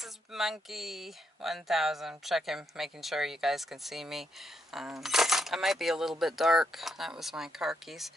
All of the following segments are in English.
this is Monkey 1000. Checking, making sure you guys can see me. Um, I might be a little bit dark. That was my car keys.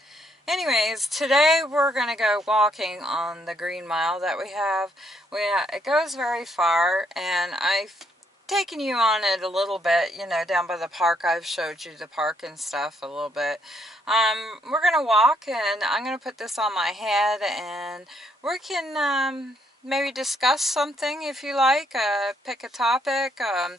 Anyways, today we're going to go walking on the Green Mile that we have. We, uh, it goes very far, and I've taken you on it a little bit, you know, down by the park. I've showed you the park and stuff a little bit. Um, we're going to walk, and I'm going to put this on my head, and we can... Um, maybe discuss something if you like, uh, pick a topic. Um,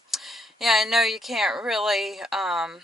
yeah, I know you can't really, um,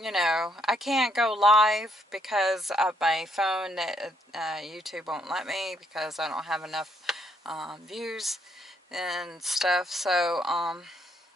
you know, I can't go live because of my phone. Uh, YouTube won't let me because I don't have enough um, views and stuff. So, um,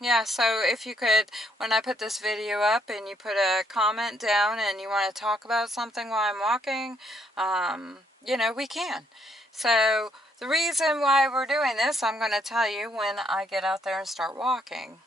yeah, so if you could, when I put this video up and you put a comment down and you want to talk about something while I'm walking, um, you know, we can. So, the reason why we're doing this, I'm going to tell you when I get out there and start walking.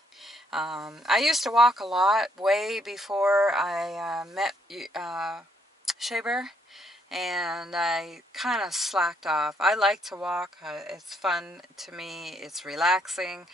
Um, I used to walk a lot way before I uh, met uh, Shea Bear, and I kind of slacked off. I like to walk. Uh, it's fun to me. It's relaxing.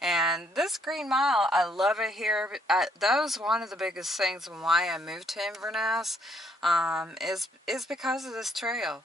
And this Green Mile, I love it here. That was one of the biggest things why I moved to Inverness, um, is, is because of this trail.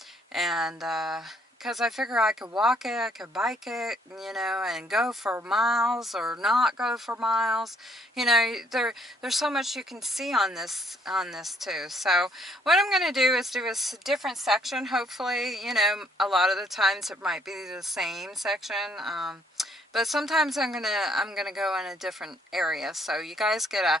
And uh, because I figure I could walk it, I could bike it, you know, and go for miles or not go for miles. You know, there there's so much you can see on this on this too. So what I'm going to do is do a different section. Hopefully, you know, a lot of the times it might be the same section. Um, but sometimes I'm gonna I'm gonna go in a different area. So you guys get a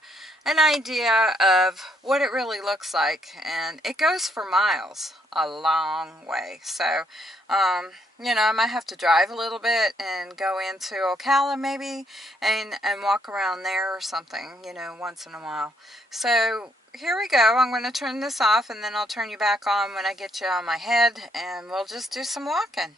an idea of what it really looks like and it goes for miles a long way. So um, you know I might have to drive a little bit and go into Ocala maybe and and walk around there or something you know once in a while. So here we go. I'm going to turn this off and then I'll turn you back on when I get you on my head and we'll just do some walking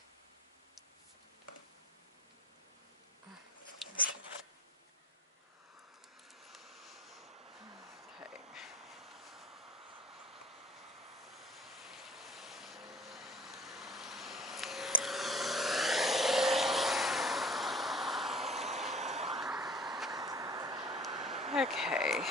Okay.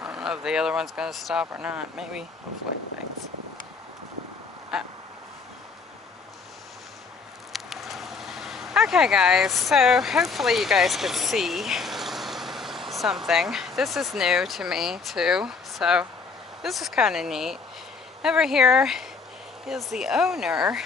I don't know if the other one's to stop or not. Maybe. Hopefully. Thanks. Ah. Okay guys, so hopefully you guys could see something. This is new to me too, so this is kind of neat. Over here is the owner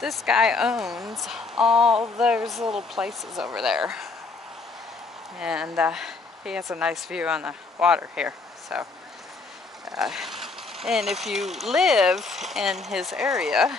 this guy owns all those little places over there. And uh, he has a nice view on the water here. So, uh, and if you live in his area,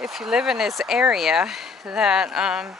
if you live in his area, that um,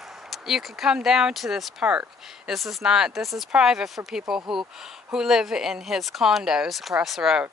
you can come down to this park. This is not, this is private for people who, who live in his condos across the road.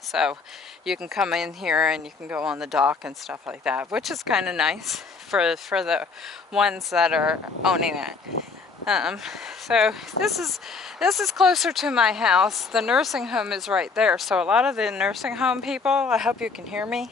So you can come in here and you can go on the dock and stuff like that, which is kind of nice for, for the ones that are owning it. Um, so this is this is closer to my house. The nursing home is right there. So a lot of the nursing home people, I hope you can hear me,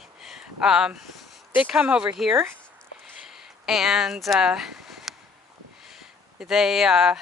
um, they come over here and uh, they uh,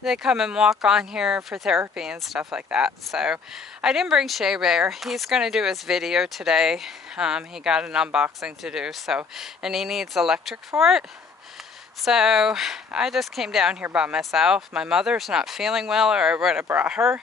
they come and walk on here for therapy and stuff like that. So I didn't bring Shea Bear. He's going to do his video today. Um, he got an unboxing to do, so and he needs electric for it. So I just came down here by myself. My mother's not feeling well, or I would have brought her.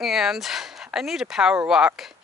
And I need a power walk.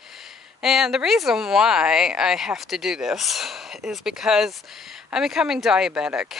And the reason why I have to do this is because I'm becoming diabetic.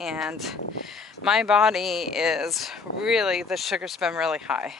And my body is really, the sugar's been really high.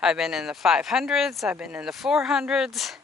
I've been in the 500s, I've been in the 400s,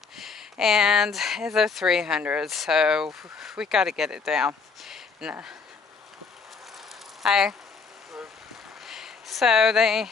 and the 300s, so we got to get it down. Nah. Hi. So they,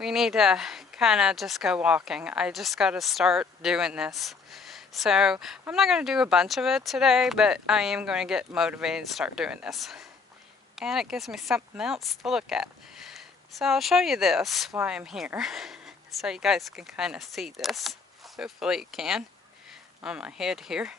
we need to kind of just go walking. I just got to start doing this. So I'm not going to do a bunch of it today, but I am going to get motivated and start doing this and it gives me something else to look at. So I'll show you this while I'm here. so you guys can kind of see this. Hopefully you can on my head here.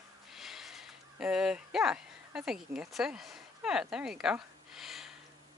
Uh, yeah, I think you can get it. Yeah, there you go.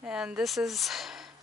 And this is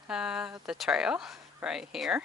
uh, the trail right here.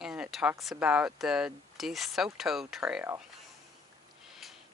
And it talks about the DeSoto Trail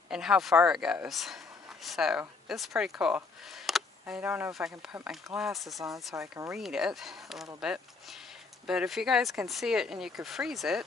and how far it goes. So it's pretty cool. I don't know if I can put my glasses on so I can read it a little bit. But if you guys can see it and you can freeze it,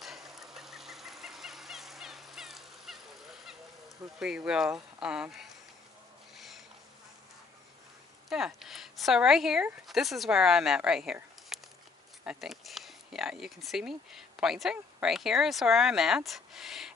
we will, um, yeah. So right here, this is where I'm at right here. I think, yeah, you can see me pointing. Right here is where I'm at.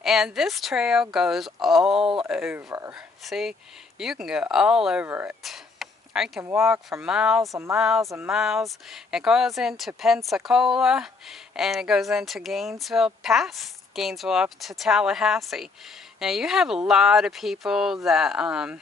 And this trail goes all over. See, you can go all over it. I can walk for miles and miles and miles. It goes into Pensacola and it goes into Gainesville, past Gainesville up to Tallahassee. Now you have a lot of people that um,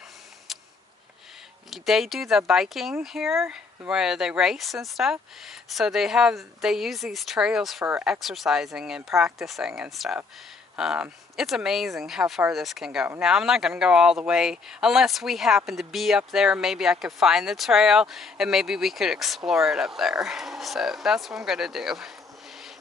they do the biking here where they race and stuff. So they have they use these trails for exercising and practicing and stuff. Um, it's amazing how far this can go. Now, I'm not going to go all the way unless we happen to be up there. Maybe I could find the trail and maybe we could explore it up there. So that's what I'm going to do.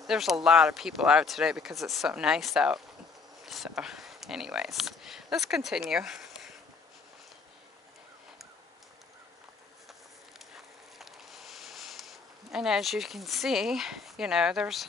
There's a lot of people out today because it's so nice out. So anyways, let's continue. And as you can see, you know, there's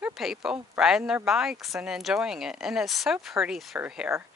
there are people riding their bikes and enjoying it. And it's so pretty through here.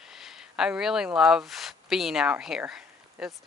I really love being out here. It's,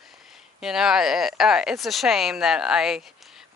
you know, it's a shame that I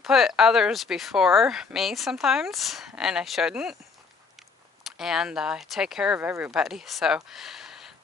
put others before me sometimes, and I shouldn't. And uh, take care of everybody. So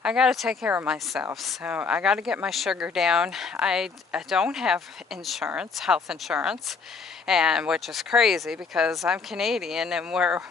I got to take care of myself. So I got to get my sugar down. I, I don't have insurance, health insurance, and which is crazy because I'm Canadian and where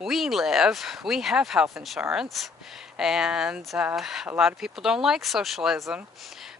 we live, we have health insurance. And uh, a lot of people don't like socialism.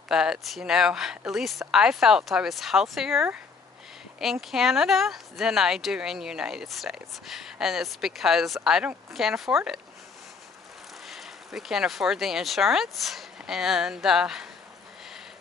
But, you know, at least I felt I was healthier in Canada than I do in United States. And it's because I don't can't afford it we can't afford the insurance and uh,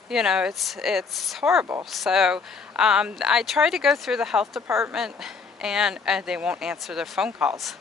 you know it's it's horrible. So um, I try to go through the health department and they won't answer their phone calls.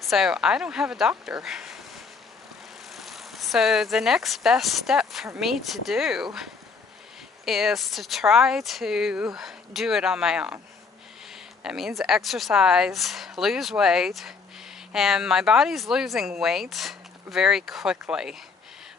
So I don't have a doctor. So the next best step for me to do is to try to do it on my own. That means exercise lose weight and my body's losing weight very quickly.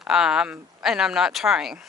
Um, and I'm not trying.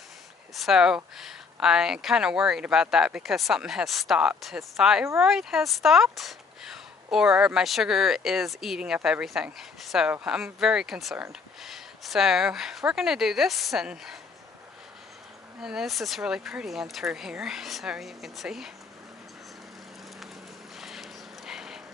So I'm kind of worried about that because something has stopped. His thyroid has stopped or my sugar is eating up everything. So I'm very concerned. So we're going to do this and and this is really pretty in through here so you can see.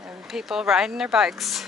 And people riding their bikes.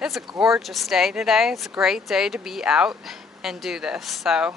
It's a gorgeous day today. It's a great day to be out and do this. So,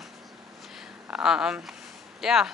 um, yeah.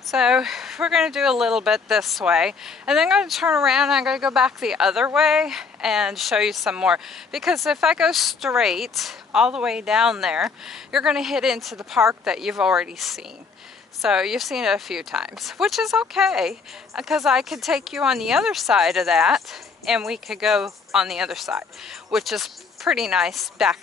So we're going to do a little bit this way. And then I'm going to turn around and I'm going to go back the other way and show you some more. Because if I go straight all the way down there, you're going to hit into the park that you've already seen. So you've seen it a few times, which is okay because I could take you on the other side of that and we could go on the other side, which is pretty nice back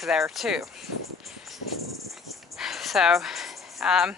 there too. So, um,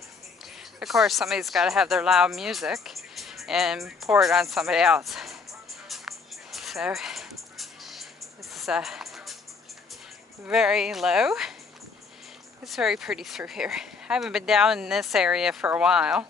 of course, somebody's got to have their loud music and pour it on somebody else. So, this is uh, very low. It's very pretty through here. I haven't been down in this area for a while,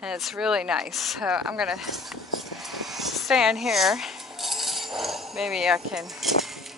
and it's really nice. So I'm going to stand here Maybe I can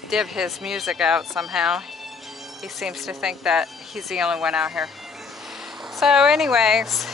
div his music out somehow. He seems to think that he's the only one out here. So anyways,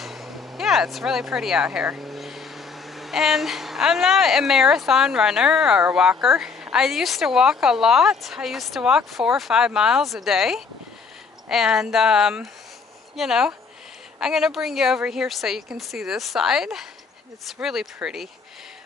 yeah, it's really pretty out here. And I'm not a marathon runner or a walker. I used to walk a lot. I used to walk four or five miles a day. And, um, you know, I'm going to bring you over here so you can see this side. It's really pretty.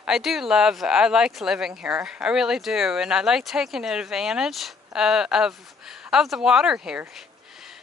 I do love, I like living here. I really do. And I like taking advantage uh, of, of the water here.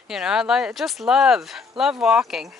You know, I like, just love, love walking.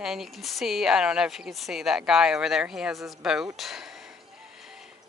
And you can see, I don't know if you can see that guy over there. He has his boat.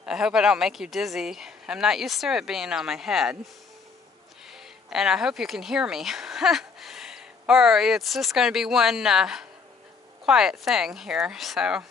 I hope I don't make you dizzy. I'm not used to it being on my head. And I hope you can hear me. or it's just going to be one uh, quiet thing here. So,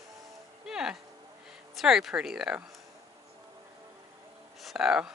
yeah. It's very pretty though. So,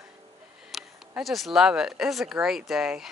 I just love it. It's a great day.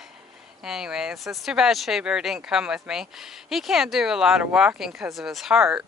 Anyways, it's too bad Shea Bear didn't come with me. He can't do a lot of walking because of his heart,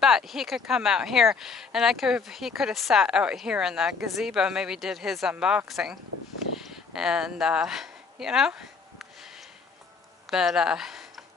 but he could come out here, and I could he could have sat out here in the gazebo, maybe did his unboxing, and uh, you know. But uh,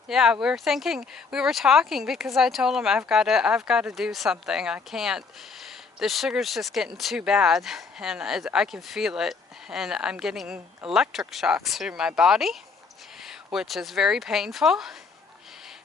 yeah, we were thinking, we were talking because I told him I've got to, I've got to do something. I can't. The sugar's just getting too bad, and I, I can feel it, and I'm getting electric shocks through my body which is very painful.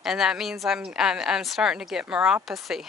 And that means I'm, I'm, I'm starting to get neuropathy.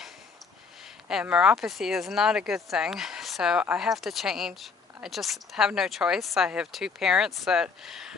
And neuropathy is not a good thing, so I have to change. I just have no choice. I have two parents that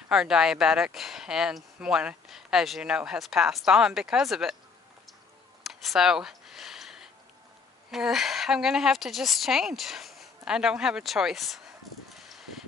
are diabetic, and one, as you know, has passed on because of it. So, yeah, I'm going to have to just change. I don't have a choice.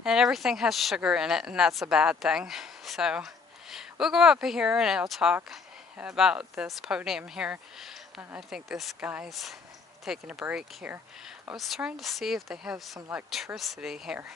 And everything has sugar in it, and that's a bad thing. So, we'll go up here and I'll talk about this podium here. Uh, I think this guy's taking a break here. I was trying to see if they have some electricity here.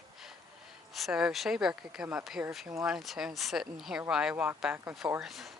So Shea Bear could come up here if he wanted to and sit in here while I walk back and forth.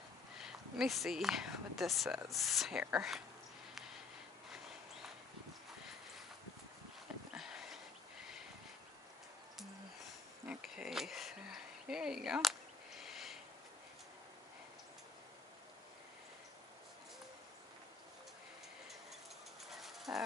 Let me see what this says here. Hmm, okay, so here you go.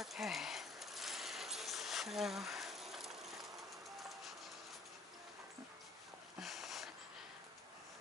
Okay.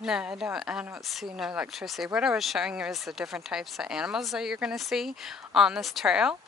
No, I don't I don't see no electricity. What I was showing you is the different types of animals that you're going to see on this trail.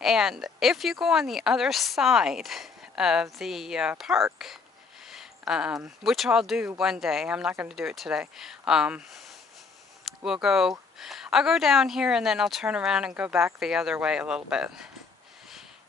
And if you go on the other side of the uh, park, um, which I'll do one day, I'm not going to do it today. Um, we'll go I'll go down here and then I'll turn around and go back the other way a little bit.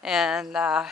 And uh,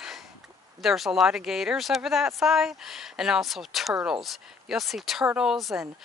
there's a lot of gators over that side and also turtles. You'll see turtles and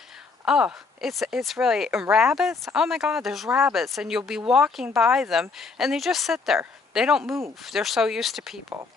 oh, it's it's really rabbits. Oh my God, there's rabbits and you'll be walking by them and they just sit there. They don't move. They're so used to people.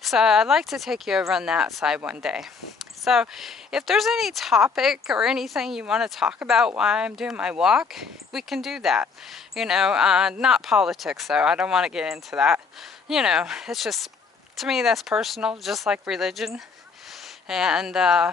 So I'd like to take you over on that side one day. So if there's any topic or anything you want to talk about while I'm doing my walk, we can do that. You know, uh, not politics though. I don't want to get into that. You know, it's just, to me that's personal, just like religion. And uh,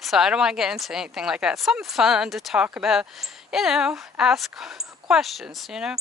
so I don't want to get into anything like that. Something fun to talk about, you know, ask questions, you know.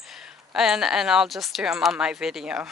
And, and I'll just do them on my video.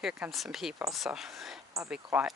Here comes some people, so I'll be quiet.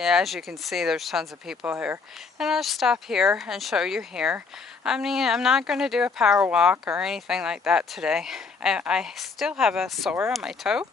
Yeah, as you can see, there's tons of people here. And I'll stop here and show you here. I mean, I'm not going to do a power walk or anything like that today. I, I still have a sore on my toe.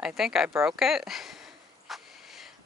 I think I broke it.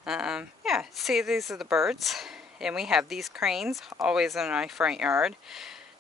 Um, yeah, see, these are the birds. And we have these cranes always in my front yard.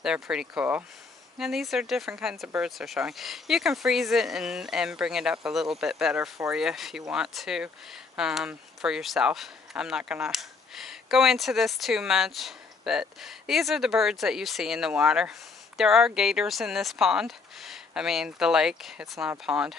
They're pretty cool. And these are different kinds of birds they're showing. You can freeze it and, and bring it up a little bit better for you if you want to um, for yourself. I'm not going to go into this too much, but these are the birds that you see in the water. There are gators in this pond. I mean, the lake, it's not a pond.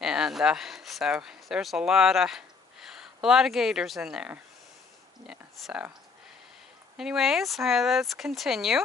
And uh, so there's a lot of a lot of gators in there. Yeah, so anyways, uh, let's continue.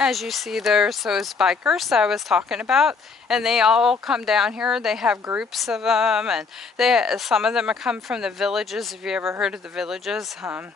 As you see, there's those bikers I was talking about, and they all come down here. They have groups of them, and they some of them come from the villages. Have you ever heard of the villages? Um,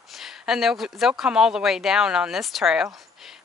and they'll they'll come all the way down on this trail,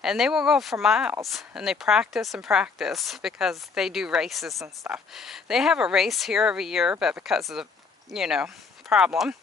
and they will go for miles. And they practice and practice because they do races and stuff. They have a race here every year, but because of the you know problem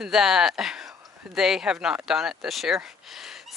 that they have not done it this year.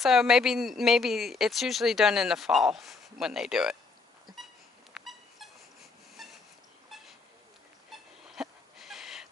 So maybe maybe it's usually done in the fall when they do it.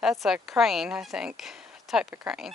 That's a crane, I think, type of crane.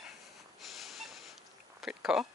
Pretty cool.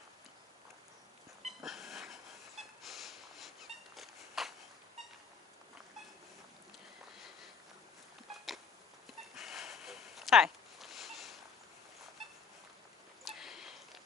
Hi.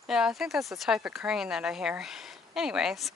Yeah, I think that's the type of crane that I hear. Anyways,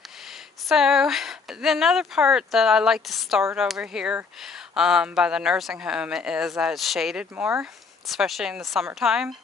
so the another part that I like to start over here um, by the nursing home is that it's shaded more, especially in the summertime.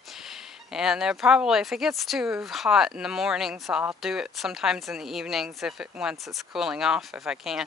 And probably, if it gets too hot in the mornings, I'll do it sometimes in the evenings if it once it's cooling off if I can.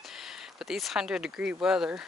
But these 100 degree weather,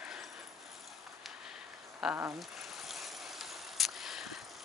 um,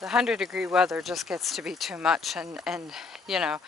the 100 degree weather just gets to be too much and, and you know,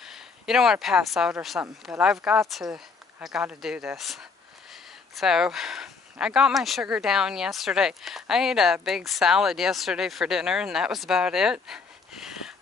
you don't want to pass out or something. But I've got to, I got to do this. So I got my sugar down yesterday. I ate a big salad yesterday for dinner and that was about it.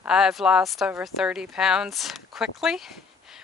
I've lost over 30 pounds quickly,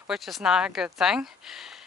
which is not a good thing.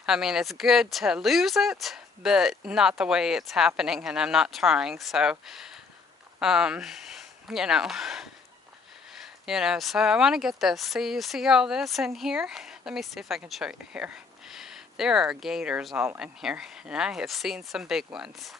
I mean, it's good to lose it, but not the way it's happening and I'm not trying. So, um, you know, you know, so I want to get this. So you see all this in here? Let me see if I can show you here. There are gators all in here, and I have seen some big ones.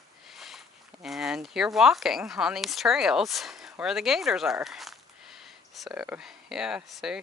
And you're walking on these trails where the gators are. So, yeah, see?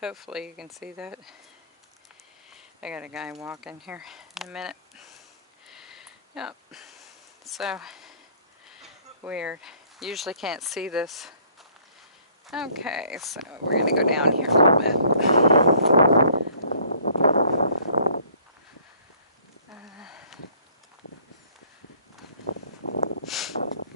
Hopefully you can see that. I got a guy walking here in a minute. Yep. So, weird. Usually can't see this Okay, so we're going to go down here a little bit.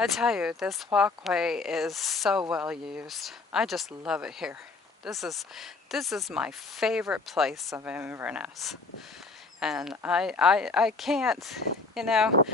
I tell you, this walkway is so well used. I just love it here. This is this is my favorite place of Inverness. And I, I, I can't, you know,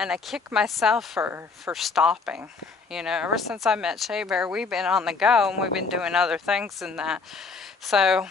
and I kick myself for, for stopping. You know, ever since I met Shea Bear, we've been on the go and we've been doing other things than that. So,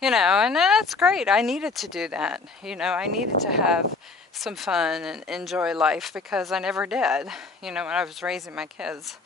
you know, and that's great. I needed to do that. You know, I needed to have some fun and enjoy life because I never did, you know, when I was raising my kids.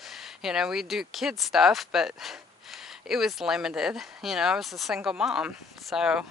You know, we do kid stuff, but it was limited. You know, I was a single mom. So,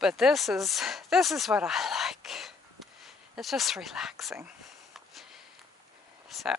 but this is, this is what I like. It's just relaxing. So,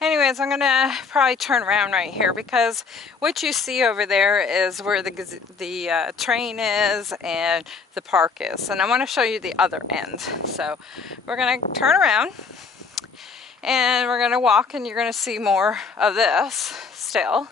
anyways, I'm going to probably turn around right here because what you see over there is where the, the uh, train is and the park is. And I want to show you the other end. So, we're going to turn around and we're going to walk and you're going to see more of this still.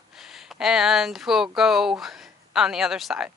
And we'll go on the other side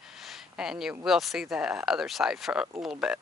and you will see the other side for a little bit.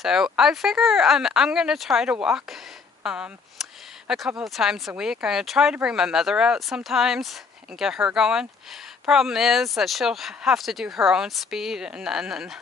So I figure I'm, I'm going to try to walk um, a couple of times a week. I'm going to try to bring my mother out sometimes and get her going. Problem is that she'll have to do her own speed and, then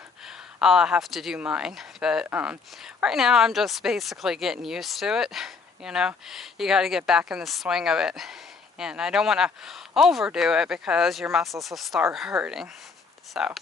I'll have to do mine. But um, right now I'm just basically getting used to it. You know, you got to get back in the swing of it. And I don't want to overdo it because your muscles will start hurting. So,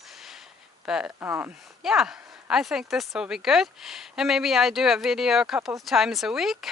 but um, yeah. I think this will be good. And maybe I do a video a couple of times a week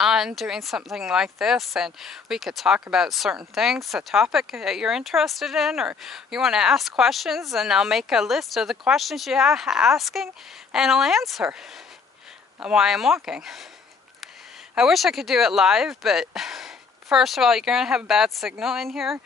on doing something like this and we could talk about certain things, a topic that you're interested in or you want to ask questions and I'll make a list of the questions you're asking and I'll answer why I'm walking. I wish I could do it live, but first of all, you're going to have a bad signal in here.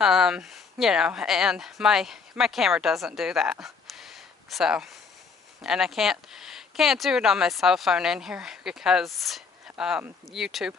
Um, you know, and my my camera doesn't do that. So, and I can't can't do it on my cell phone in here because um, YouTube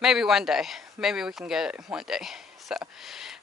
maybe one day. Maybe we can get it one day. So,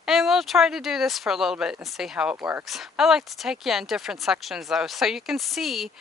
and we'll try to do this for a little bit and see how it works. I like to take you in different sections though, so you can see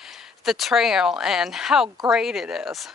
the trail and how great it is.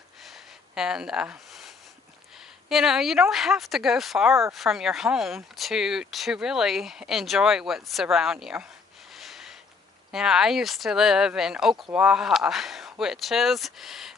And, uh, you know, you don't have to go far from your home to, to really enjoy what's around you. Now, I used to live in Ocklawaha, which is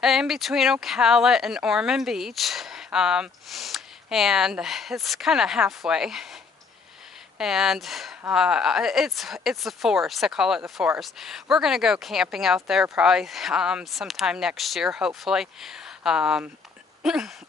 in between Ocala and Ormond Beach. Um, and it's kind of halfway. And uh, it's it's the forest. I call it the forest. We're gonna go camping out there probably um, sometime next year, hopefully. Um,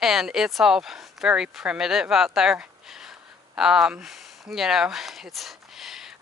and it's all very primitive out there. Um, you know, it's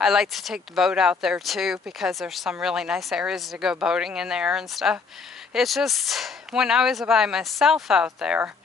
I like to take the boat out there too because there's some really nice areas to go boating in there and stuff. It's just when I was by myself out there,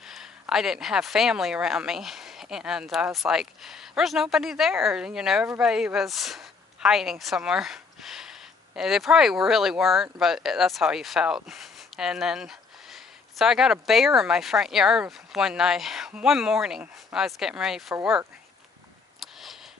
I didn't have family around me, and I was like, there's nobody there. You know, everybody was hiding somewhere. They probably really weren't, but that's how you felt. And then so I got a bear in my front yard one night, one morning. I was getting ready for work.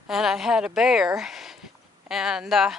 And I had a bear, and uh,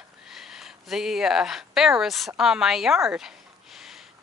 the uh, bear was on my yard.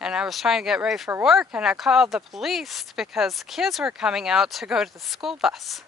And I was trying to get ready for work, and I called the police because kids were coming out to go to the school bus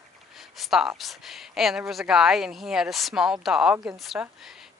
stops. And there was a guy, and he had a small dog and stuff.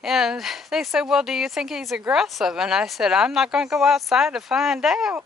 And they said, Well, do you think he's aggressive? And I said, I'm not going to go outside to find out.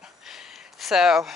So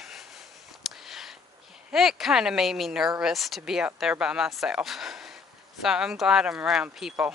it kind of made me nervous to be out there by myself. So I'm glad I'm around people.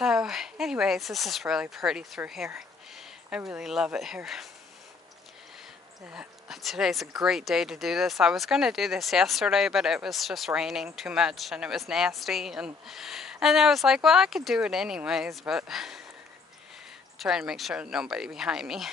So, anyways, this is really pretty through here. I really love it here. Yeah, today's a great day to do this. I was going to do this yesterday, but it was just raining too much and it was nasty. And, and I was like, well, I could do it anyways, but I'm trying to make sure nobody behind me.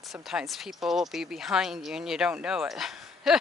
Sometimes people will be behind you and you don't know it. and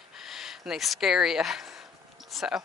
they scare you. So.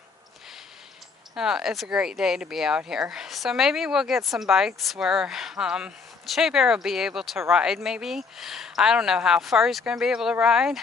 Uh, it's a great day to be out here. So maybe we'll get some bikes where um, Shea Bear will be able to ride maybe. I don't know how far he's going to be able to ride.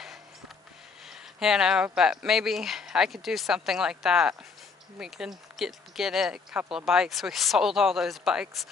You know, but maybe I could do something like that. We can get get a couple of bikes. We sold all those bikes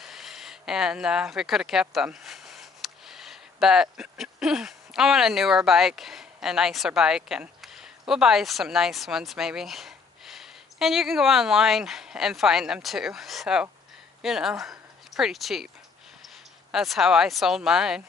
and uh, we could have kept them. But I want a newer bike, a nicer bike, and we'll buy some nice ones maybe. And you can go online and find them too. So, you know, it's pretty cheap. That's how I sold mine.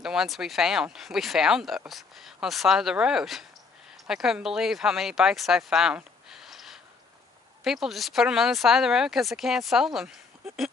The ones we found. We found those on the side of the road. I couldn't believe how many bikes I found. People just put them on the side of the road because they can't sell them.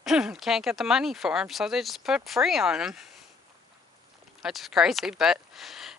can't get the money for them, so they just put free on them. Which is crazy, but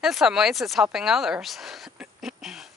in some ways it's helping others.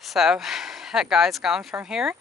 so, that guy's gone from here.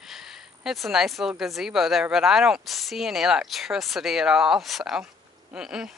It's a nice little gazebo there, but I don't see any electricity at all, so mm -mm.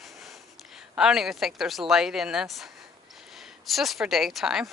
I don't even think there's light in this. It's just for daytime.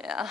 Yeah.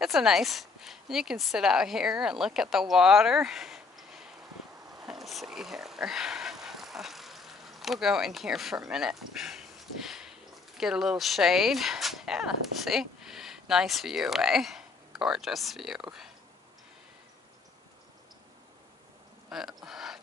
It's a nice, you can sit out here and look at the water. Let's see here. We'll go in here for a minute. Get a little shade. Yeah, see? Nice view, eh? gorgeous view. Well,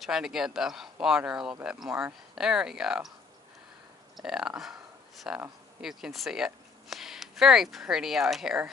trying to get the water a little bit more. There we go. Yeah, so you can see it. Very pretty out here.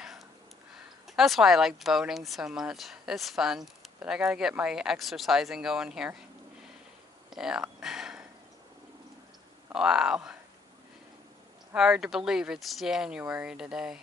That's why I like boating so much. It's fun, but I gotta get my exercising going here. Yeah. Wow. Hard to believe it's January today.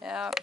Yep.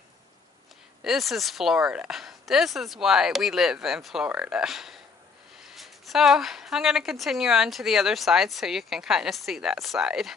This is Florida. This is why we live in Florida. So I'm going to continue on to the other side so you can kind of see that side.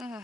Hmm.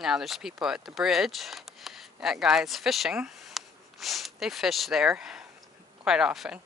Now there's people at the bridge that guy's fishing. They fish there quite often.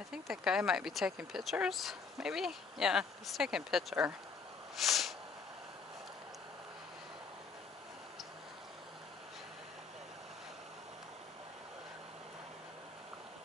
I think that guy might be taking pictures, maybe? Yeah, he's taking a picture.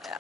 Yeah,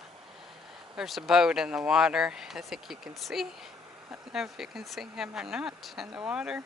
there's a boat in the water. I think you can see. I don't know if you can see him or not in the water.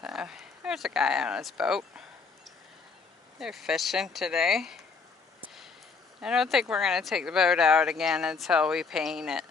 So there's a guy on his boat. They're fishing today. I don't think we're going to take the boat out again until we paint it.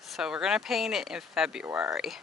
So we're going to paint it in February.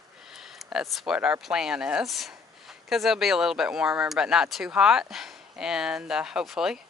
That's what our plan is. Because it'll be a little bit warmer, but not too hot. And uh, hopefully,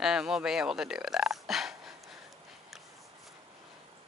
and we'll be able to do that.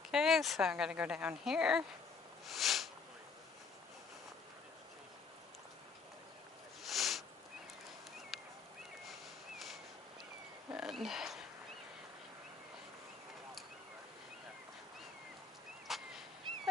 Okay, so I'm going to go down here.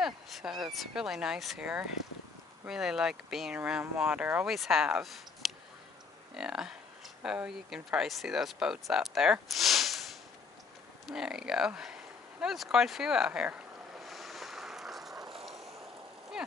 Yeah, so it's really nice here. Really like being around water. Always have. Yeah. Oh, you can probably see those boats out there. There you go. There's quite a few out here. Yeah.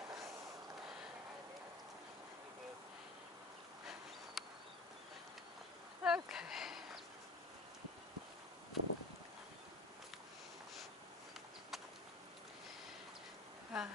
Okay. Alright.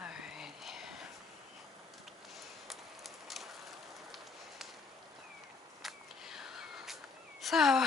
So,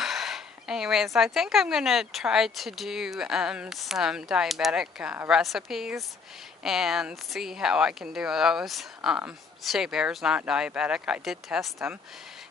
anyways, I think I'm going to try to do um, some diabetic uh, recipes and see how I can do those. Um, Shea Bear's not diabetic. I did test him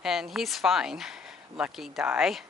and he's fine. Lucky die.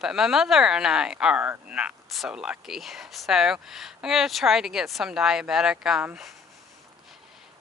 But my mother and I are not so lucky. So I'm going to try to get some diabetic um,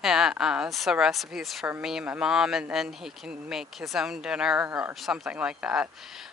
uh, uh, so recipes for me and my mom and then he can make his own dinner or something like that.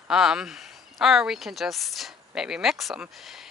Um, or we can just maybe mix them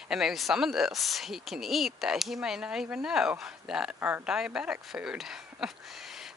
and maybe some of this he can eat that he may not even know that are diabetic food.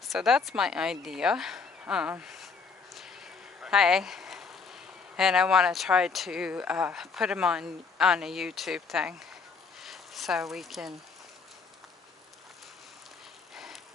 so that's my idea. Um, hi and I want to try to uh, put them on on a YouTube thing so we can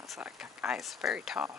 It's like guy's very tall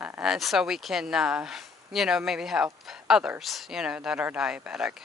uh, and so we can uh, you know maybe help others you know that are diabetic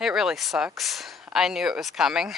it really sucks I knew it was coming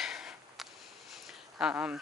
um,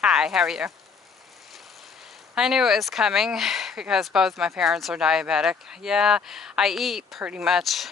hi how are you I knew it was coming because both my parents are diabetic. Yeah, I eat pretty much.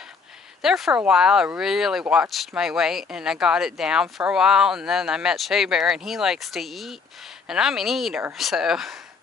There for a while, I really watched my weight and I got it down for a while. And then I met Shea Bear and he likes to eat. And I'm an eater, so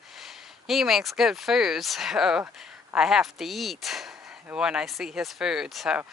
he makes good food. So I have to eat when I see his food. So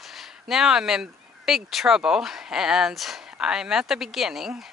now I'm in big trouble and I'm at the beginning.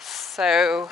So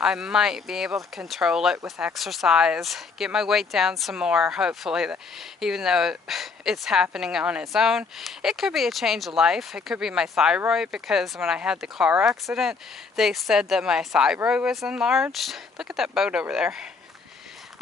I might be able to control it with exercise, get my weight down some more, hopefully, that even though it's happening on its own. It could be a change of life. It could be my thyroid because when I had the car accident, they said that my thyroid was enlarged. Look at that boat over there.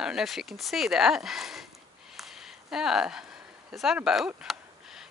I don't know if you can see that. Yeah, is that a boat?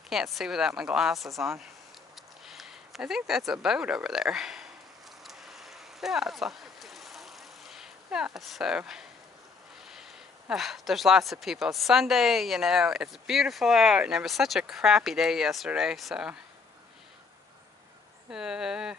Can't see without my glasses on. I think that's a boat over there. Yeah, it's a yeah, so uh, there's lots of people. Sunday, you know, it's beautiful out, and it was such a crappy day yesterday, so uh,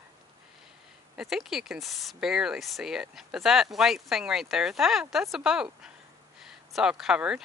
I think you can barely see it. But that white thing right there, that that's a boat. It's all covered.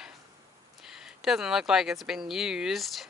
Doesn't look like it's been used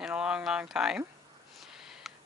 in a long, long time.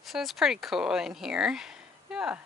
So it's pretty cool in here. Yeah.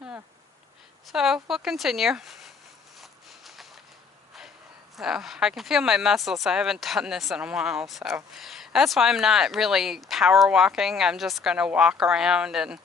Yeah. So we'll continue. So I can feel my muscles. I haven't done this in a while, so that's why I'm not really power walking. I'm just going to walk around and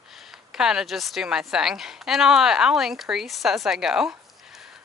kind of just do my thing. And I'll, I'll increase as I go.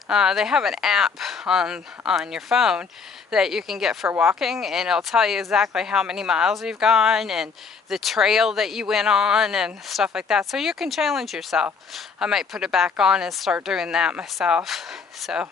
Uh, they have an app on, on your phone that you can get for walking and it'll tell you exactly how many miles you've gone and the trail that you went on and stuff like that. So you can challenge yourself. I might put it back on and start doing that myself. So,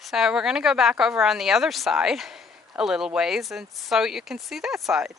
so we're going to go back over on the other side a little ways and so you can see that side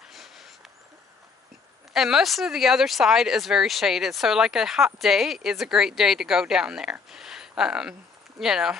and most of the other side is very shaded so like a hot day is a great day to go down there. Um, you know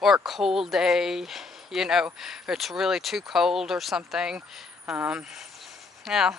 or a cold day you know it's really too cold or something um, yeah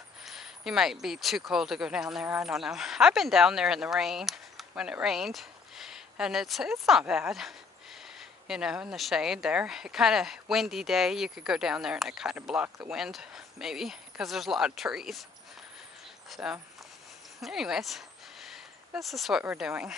you might be too cold to go down there I don't know. I've been down there in the rain when it rained and it's it's not bad you know, in the shade there. It kind of windy day, you could go down there and it kind of block the wind, maybe, because there's a lot of trees. So, anyways, this is what we're doing.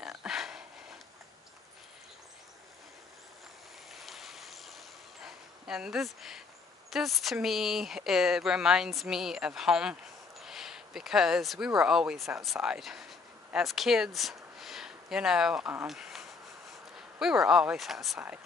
Yeah. And this, this to me, it reminds me of home because we were always outside. As kids, you know, um, we were always outside.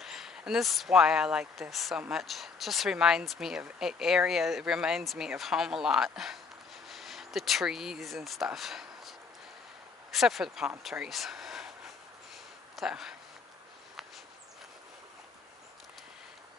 And this is why I like this so much. It just reminds me of area, it reminds me of home a lot. The trees and stuff. Except for the palm trees. So.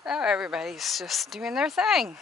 So everybody's just doing their thing.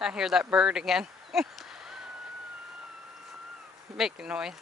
I hear that bird again. Making noise.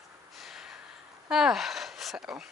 Ah, so.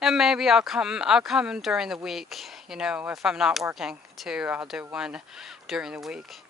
And maybe I'll come I'll come during the week you know if I'm not working too I'll do one during the week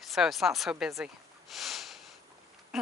so it's not so busy.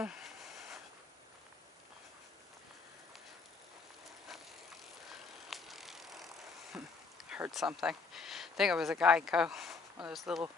Heard something. I think it was a Geico one of those little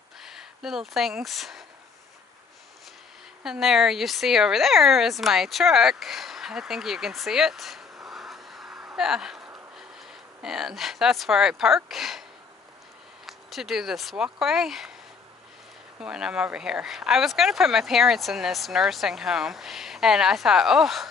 little things. And there you see over there is my truck I think you can see it. Yeah. And that's where I park to do this walkway when I'm over here. I was going to put my parents in this nursing home and I thought, oh,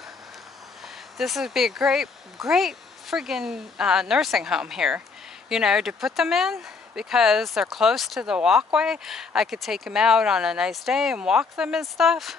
this would be a great, great friggin' uh, nursing home here, you know, to put them in because they're close to the walkway. I could take them out on a nice day and walk them and stuff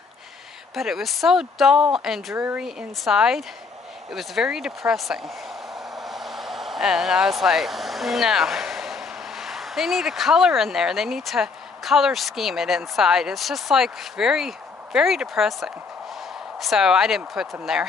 but it was so dull and dreary inside. It was very depressing. And I was like, no. They need a color in there. They need to color scheme it inside. It's just like very, very depressing. So I didn't put them there.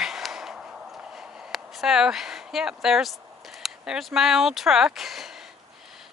So, yep, there's there's my old truck.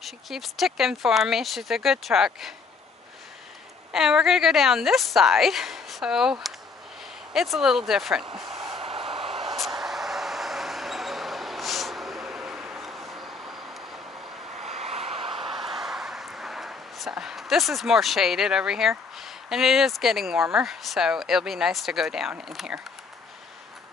She keeps ticking for me. She's a good truck. And we're going to go down this side. So it's a little different. So this is more shaded over here and it is getting warmer so it'll be nice to go down in here.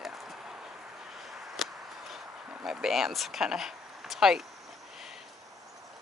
Yeah. My band's kind of tight.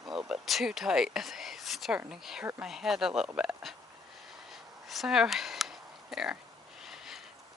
A little bit too tight. It's starting to hurt my head a little bit. So there.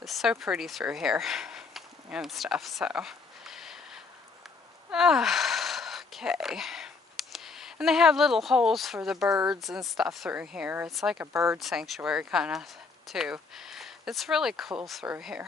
It's so pretty through here and stuff, so. Okay. And they have little holes for the birds and stuff through here. It's like a bird sanctuary kind of too. It's really cool through here.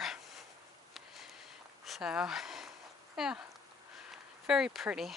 So, yeah, very pretty.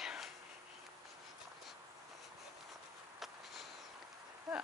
Yeah.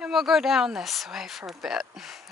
And we'll go down this way for a bit.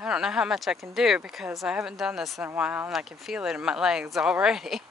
I don't know how much I can do because I haven't done this in a while and I can feel it in my legs already.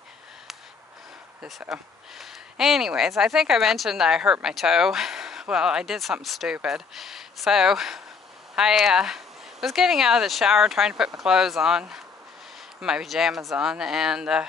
So, anyways, I think I mentioned I hurt my toe. Well, I did something stupid. So, I uh, was getting out of the shower trying to put my clothes on, my pajamas on, and uh,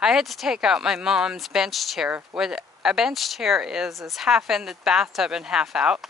I had to take out my mom's bench chair. What a bench chair is, is half in the bathtub and half out.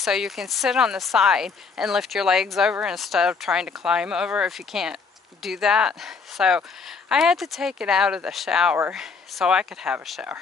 So you can sit on the side and lift your legs over instead of trying to climb over if you can't do that. So I had to take it out of the shower so I could have a shower.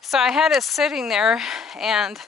So I had it sitting there and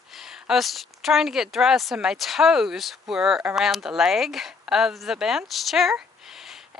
I was trying to get dressed and my toes were around the leg of the bench chair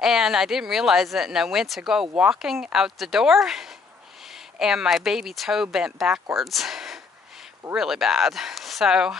and I didn't realize it and I went to go walking out the door and my baby toe bent backwards really bad so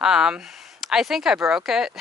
um, I think I broke it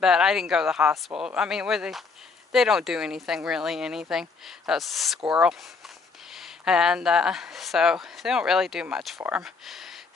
but I didn't go to the hospital. I mean where they they don't do anything really anything. That's squirrel. And uh, so they don't really do much for them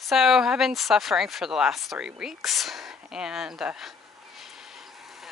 so I've been suffering for the last three weeks and uh,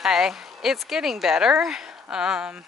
I, it's getting better, um,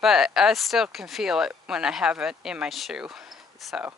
but I still can feel it when I have it in my shoe. So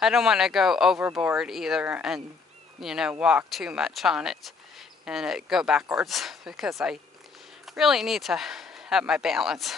I don't want to go overboard either and, you know, walk too much on it and it go backwards because I really need to have my balance.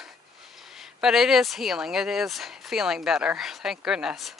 But it is healing. It is feeling better. Thank goodness.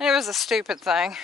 And it was a stupid thing.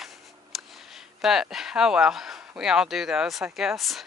But, oh well. We all do those, I guess.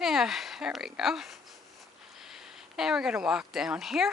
Yeah, there we go. And we're going to walk down here.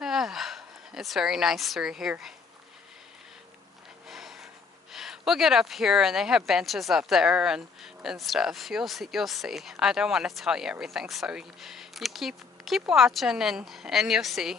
Uh, it's very nice through here. We'll get up here and they have benches up there and, and stuff. You'll see, you'll see. I don't want to tell you everything, so you, you keep keep watching and, and you'll see.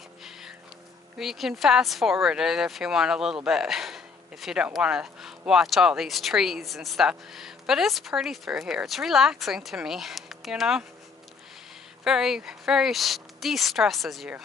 You can fast forward it if you want a little bit if you don't want to watch all these trees and stuff. But it's pretty through here. It's relaxing to me, you know. Very, very de-stresses you.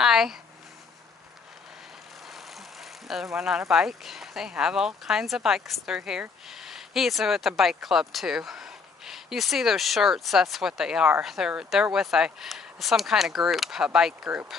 Hi. Another one on a bike. They have all kinds of bikes through here. He's with the bike club too. You see those shirts, that's what they are. They're they're with a some kind of group, a bike group.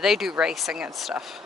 They do racing and stuff.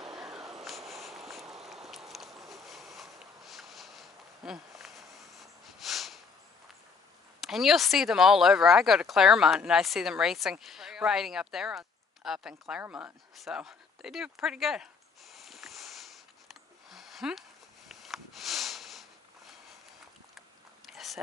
Hmm. And you'll see them all over. I go to Clermont and I see them racing, riding up there, on, up in Clermont. So they do pretty good. Hmm. So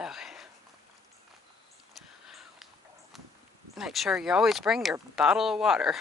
make sure you always bring your bottle of water.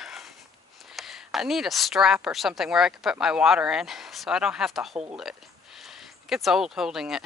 I need a strap or something where I can put my water in so I don't have to hold it. It gets old holding it.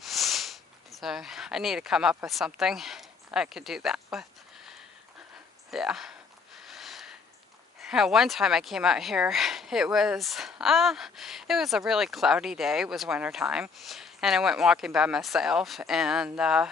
So I need to come up with something I could do that with. Yeah. Now, one time I came out here, it was, uh, it was a really cloudy day. It was winter time. And I went walking by myself and uh,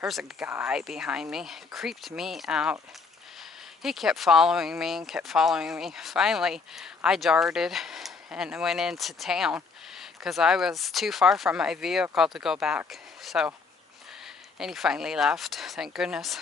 there was a guy behind me. Creeped me out he kept following me and kept following me. Finally, I darted and went into town because I was too far from my vehicle to go back. So, and he finally left, thank goodness.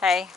Hey.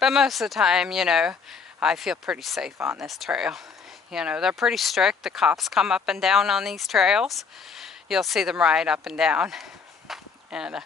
But most of the time, you know, I feel pretty safe on this trail. You know, they're pretty strict. The cops come up and down on these trails. You'll see them ride up and down. And uh,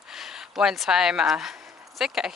one time, uh, I think I,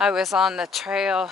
I was on the trail.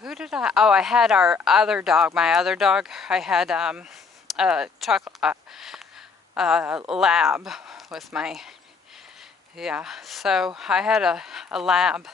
Who did I? Oh, I had our other dog, my other dog. I had um, a chocolate uh, uh, lab with my, yeah. So I had a, a lab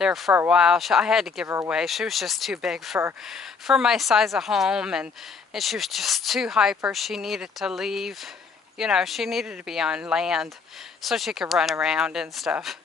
there for a while. She, I had to give her away. She was just too big for, for my size of home, and, and she was just too hyper. She needed to leave you know, she needed to be on land so she could run around and stuff.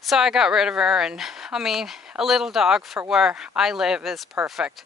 So I got rid of her and I mean, a little dog for where I live is perfect.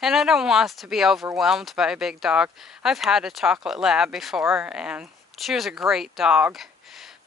And I don't want to be overwhelmed by a big dog. I've had a chocolate lab before and she was a great dog.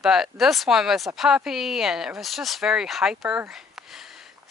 But this one was a puppy and it was just very hyper.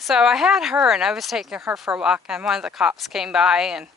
So I had her and I was taking her for a walk and one of the cops came by and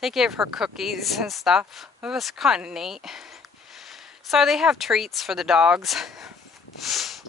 they gave her cookies and stuff. It was kind of neat. So they have treats for the dogs.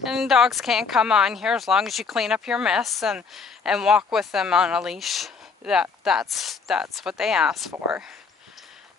And dogs can't come on here as long as you clean up your mess and, and walk with them on a leash. That that's that's what they ask for.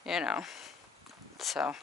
You know. So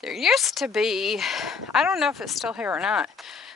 There used to be, I don't know if it's still here or not,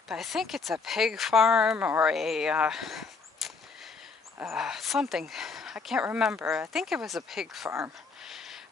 but I think it's a pig farm or a uh, uh, something. I can't remember. I think it was a pig farm,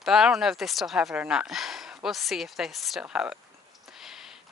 but I don't know if they still have it or not. We'll see if they still have it.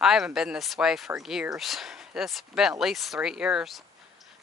I haven't been this way for years. It's been at least three years,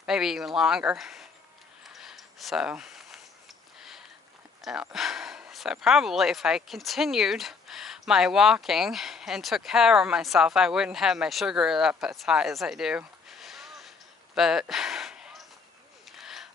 maybe even longer. So, so probably if I continued my walking and took care of myself, I wouldn't have my sugar up as high as I do. But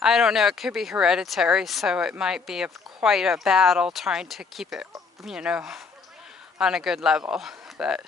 I don't know, it could be hereditary, so it might be a, quite a battle trying to keep it, you know, on a good level. But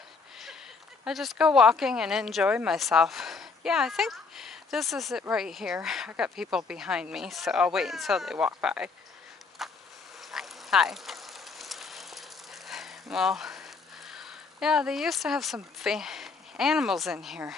I just go walking and enjoy myself. Yeah, I think this is it right here. I got people behind me, so I'll wait until they walk by. Hi. Well, yeah, they used to have some animals in here.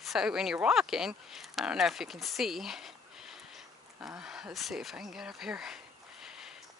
So when you're walking, I don't know if you can see. Uh, let's see if I can get up here.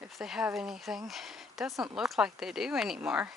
If they have anything. Doesn't look like they do anymore.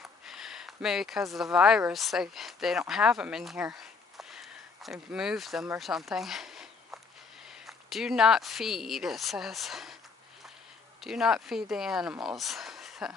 Maybe because of the virus, they, they don't have them in here. They've moved them or something. Do not feed, it says. Do not feed the animals. So,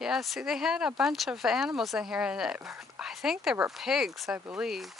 yeah, see, they had a bunch of animals in here, and it, I think they were pigs, I believe.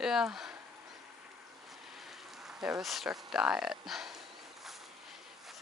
Yeah. It was strict diet.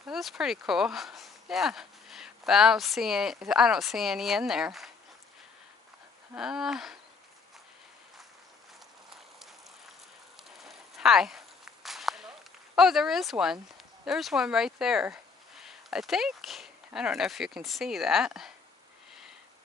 So that's pretty cool. Yeah. But I don't see any, I don't see any in there. Uh, hi. Oh, there is one. There's one right there. I think I don't know if you can see that.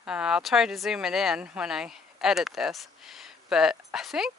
Uh, I'll try to zoom it in when I edit this. But I think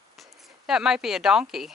that might be a donkey.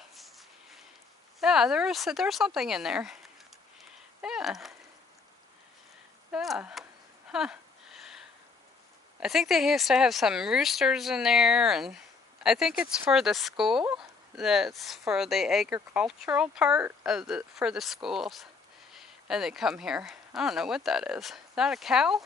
Yeah, there's, there's something in there. Yeah. Yeah. Huh. I think they used to have some roosters in there and I think it's for the school. That's for the agricultural part of the for the schools. And they come here. I don't know what that is. Is that a cow?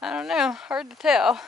I don't know. Hard to tell.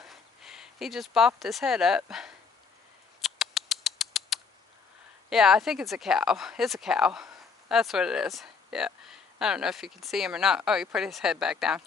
He just bopped his head up. Yeah, I think it's a cow. It's a cow. That's what it is. Yeah. I don't know if you can see him or not. Oh, he put his head back down.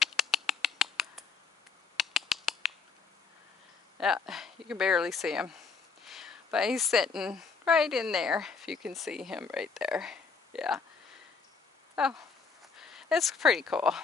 Yeah, you can barely see him. But he's sitting right in there, if you can see him right there. Yeah. Oh, it's pretty cool.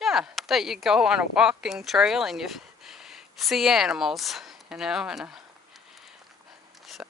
Yeah, that you go on a walking trail and you see animals, you know, and uh, so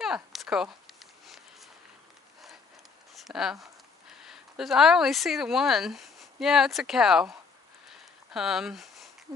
yeah, it's cool. So I only see the one. Yeah, it's a cow. Um,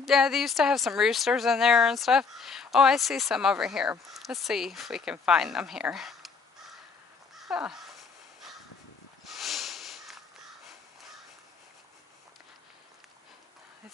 yeah, they used to have some roosters in there and stuff. Oh, I see some over here. Let's see if we can find them here. Ah.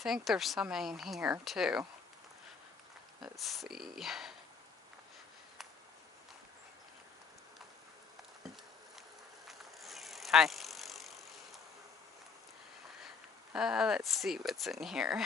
Think there's some in here too. Let's see. Hi. Uh, let's see what's in here.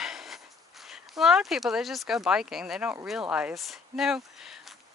A lot of people, they just go biking. They don't realize, you know,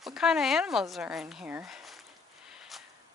what kind of animals are in here.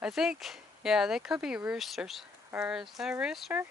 I think, yeah, they could be roosters. Or is that a rooster?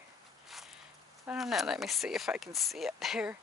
I don't know. Let me see if I can see it here.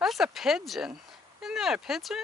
That's a pigeon. Isn't that a pigeon?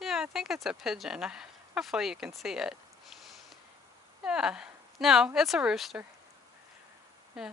Yeah, I think it's a pigeon. Hopefully you can see it. Yeah. No, it's a rooster. Yeah.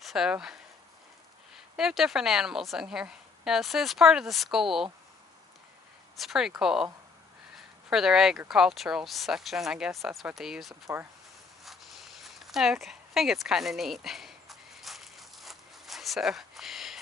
So, they have different animals in here. Yeah, so it's part of the school. It's pretty cool. For their agricultural section, I guess that's what they use them for. Okay. I think it's kind of neat. So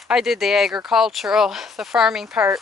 I did the agricultural, the farming part.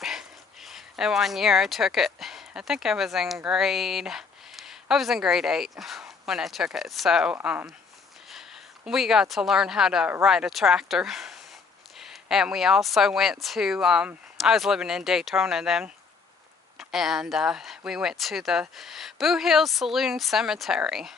And one year I took it. I think I was in grade, I was in grade 8 when I took it. So um, we got to learn how to ride a tractor. And we also went to, um, I was living in Daytona then. And uh, we went to the Boot Hill Saloon Cemetery.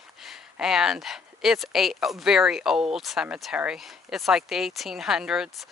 And it's a very old cemetery. It's like the 1800s.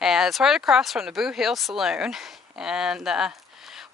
And it's right across from the Boot Hill Saloon. And uh,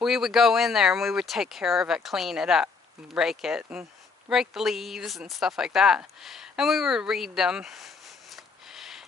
we would go in there and we would take care of it, clean it up, rake it, and rake the leaves and stuff like that. And we would read them,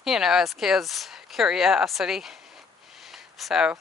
you know, as kids, curiosity. So,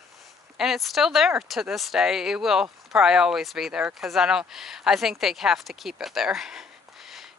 and it's still there to this day. It will probably always be there because I don't, I think they have to keep it there.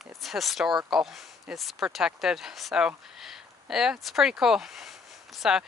It's historical. It's protected. So, yeah, it's pretty cool. So,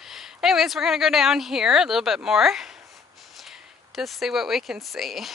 anyways, we're going to go down here a little bit more. Just see what we can see.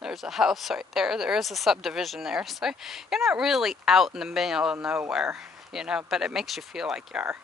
There's a house right there. There is a subdivision there. So you're not really out in the middle of nowhere, you know, but it makes you feel like you are.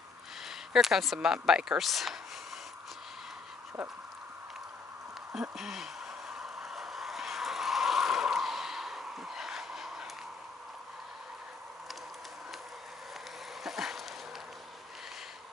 Here comes some bikers. So.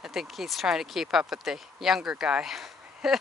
I think he's trying to keep up with the younger guy.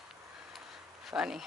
Funny.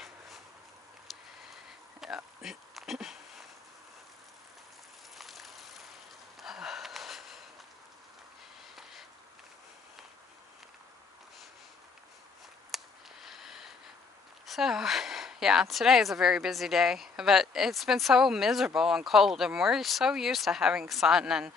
So, yeah, today is a very busy day, but it's been so miserable and cold, and we're so used to having sun and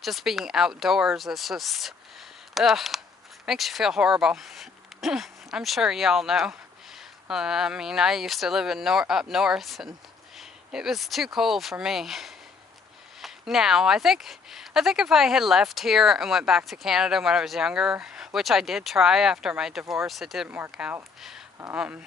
just being outdoors. It's just, ugh, makes you feel horrible. I'm sure y'all know. Uh, I mean, I used to live in nor up north, and it was too cold for me. Now, I think, I think if I had left here and went back to Canada when I was younger, which I did try after my divorce, it didn't work out. Um,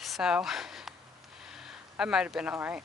so, I might have been all right.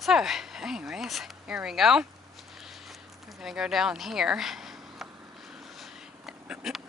So, anyways, here we go. We're going to go down here.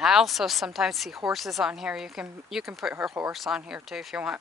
I also sometimes see horses on here. You can you can put her horse on here too if you want.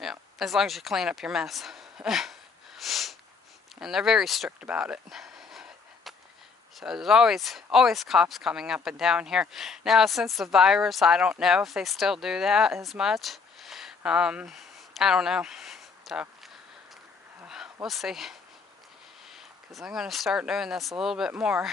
Yeah, as long as you clean up your mess. and they're very strict about it. So there's always always cops coming up and down here. Now since the virus, I don't know if they still do that as much. Um, I don't know. So we'll see because I'm going to start doing this a little bit more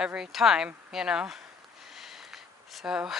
every time, you know. So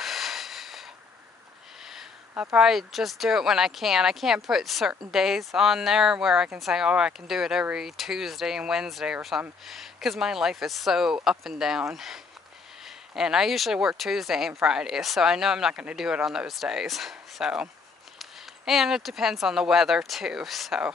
I'll probably just do it when I can. I can't put certain days on there where I can say, oh, I can do it every Tuesday and Wednesday or something because my life is so up and down. And I usually work Tuesday and Friday, so I know I'm not going to do it on those days. So, and it depends on the weather too, so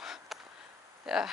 yeah.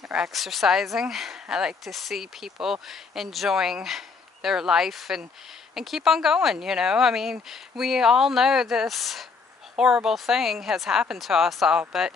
They're exercising. I like to see people enjoying their life and, and keep on going, you know. I mean, we all know this horrible thing has happened to us all, but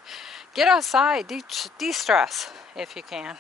get outside, de-stress if you can.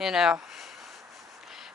You know,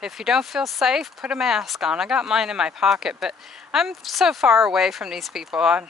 if you don't feel safe, put a mask on. I got mine in my pocket, but I'm so far away from these people. I'm,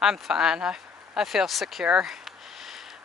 I'm fine. I, I feel secure.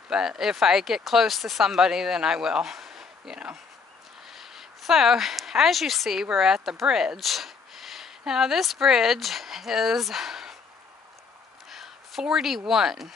But if I get close to somebody, then I will, you know. So, as you see, we're at the bridge. Now, this bridge is 41.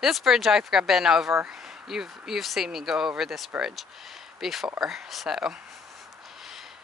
This bridge I've been over. You've, you've seen me go over this bridge before. So,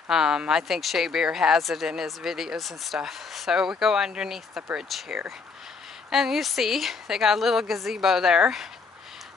um, I think Shea Bear has it in his videos and stuff. So, we go underneath the bridge here. And you see, they got a little gazebo there.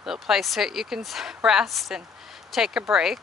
Little place that you can rest and take a break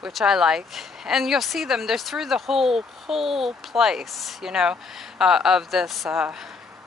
which I like. And you'll see them they're through the whole whole place you know uh, of this uh,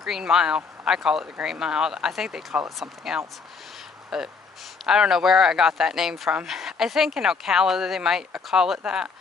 green mile. I call it the green mile. I think they call it something else. But I don't know where I got that name from I think in Ocala they might call it that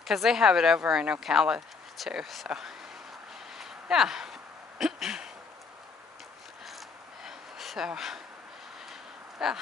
because they have it over in Ocala too so yeah so yeah.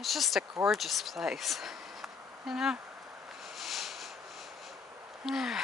It's just a gorgeous place, you know?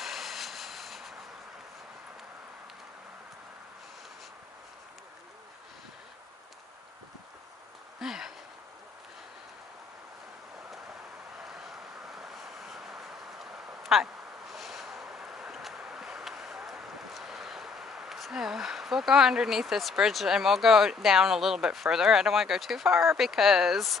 So we'll go underneath this bridge and we'll go down a little bit further. I don't want to go too far because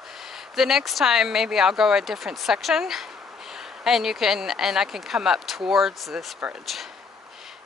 the next time maybe I'll go a different section and you can and I can come up towards this bridge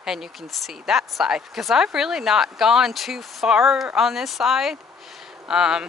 and you can see that side because I've really not gone too far on this side. Um,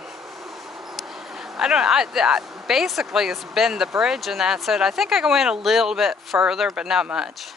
I don't I, I basically it's been the bridge and that's it. I think I went a little bit further but not much.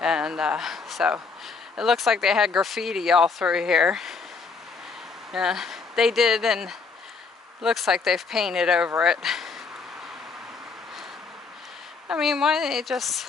And uh, so it looks like they had graffiti all through here. Yeah, they did and looks like they've painted over it. I mean, why don't they just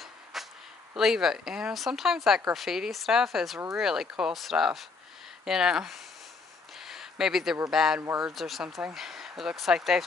leave it? You know, sometimes that graffiti stuff is really cool stuff. You know, maybe there were bad words or something. It looks like they've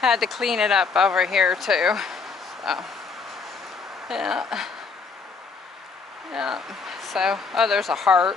had to clean it up over here too. So, yeah. Yeah, so, oh, there's a heart.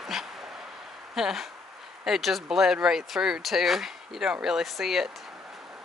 it just bled right through too. You don't really see it.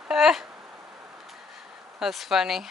Eh. That's funny.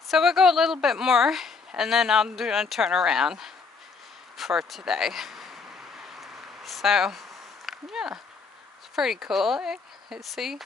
So we'll go a little bit more and then I'll do a turn around for today. So, yeah, it's pretty cool. Eh? You see?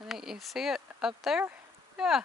I think you see it up there? Yeah.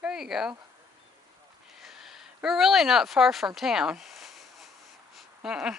There you go. We're really not far from town. Mm -mm.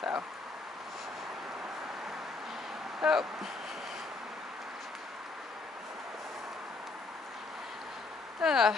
So. Oh. Uh.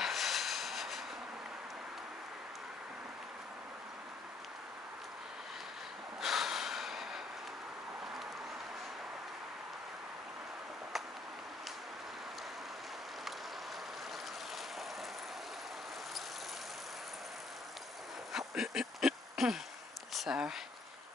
So,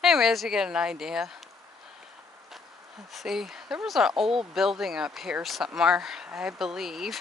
anyways, you get an idea. Let's see, there was an old building up here somewhere, I believe.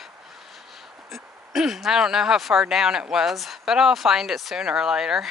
I don't know how far down it was, but I'll find it sooner or later.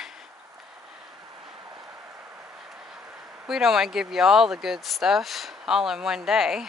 We don't want to give you all the good stuff all in one day.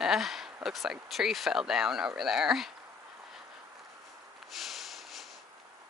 Eh, looks like a tree fell down over there.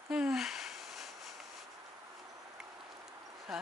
Hmm. So,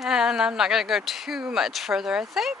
and I'm not going to go too much further, I think.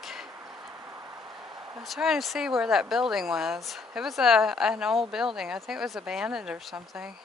I was trying to see where that building was. It was a an old building. I think it was abandoned or something.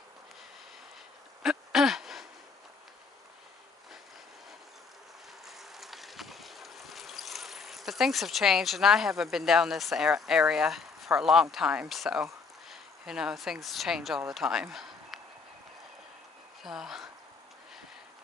but things have changed and I haven't been down this area for a long time so you know things change all the time so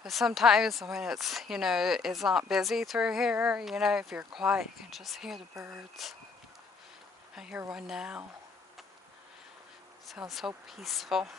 but sometimes when it's, you know, it's not busy through here, you know, if you're quiet, you can just hear the birds. I hear one now. sounds so peaceful.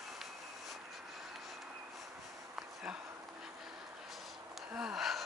So, uh.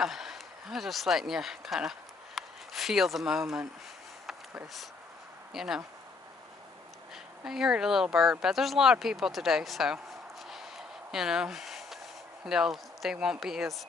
yeah, I was just letting you kind of feel the moment with, you know. I heard a little bird, but there's a lot of people today, so, you know, they'll, they won't be as,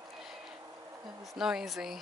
as noisy.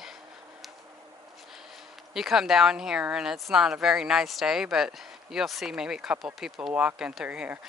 You come down here and it's not a very nice day, but you'll see maybe a couple people walking through here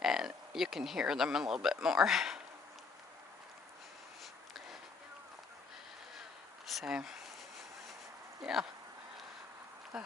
and you can hear them a little bit more. So, yeah. Oh,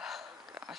God.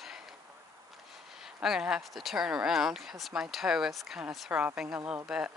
I'm going to have to turn around because my toe is kind of throbbing a little bit.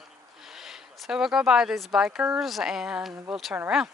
So we'll go by these bikers and we'll turn around.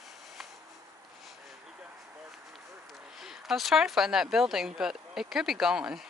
I was trying to find that building, but it could be gone.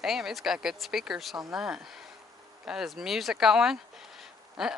Damn, it's got good speakers on that. Got his music going. Uh,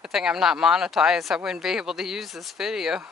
good thing I'm not monetized. I wouldn't be able to use this video.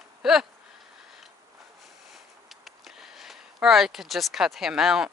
or I could just cut him out.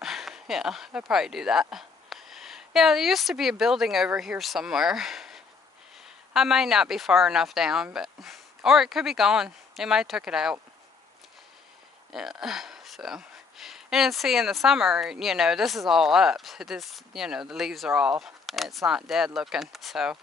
Yeah, I'd probably do that. Yeah, there used to be a building over here somewhere. I might not be far enough down, but or it could be gone. They might have took it out. Yeah, so and see in the summer, you know, this is all up. This, you know, the leaves are all, it's not dead looking. So,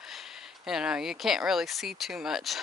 you know, you can't really see too much.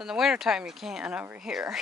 In the wintertime, you can over here.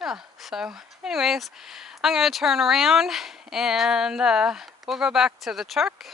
Yeah, so anyways, I'm to turn around and uh, we'll go back to the truck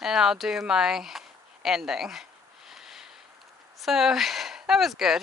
and I'll do my ending. So that was good.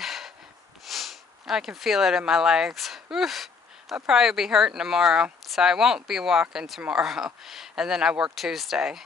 I can feel it in my legs. Oof. I'll probably be hurting tomorrow, so I won't be walking tomorrow. And then I work Tuesday.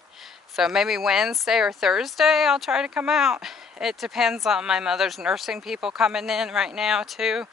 So maybe Wednesday or Thursday I'll try to come out. It depends on my mother's nursing people coming in right now too.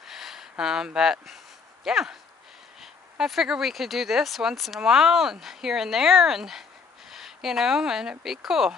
Um, but yeah, I figure we could do this once in a while and here and there and you know, and it'd be cool.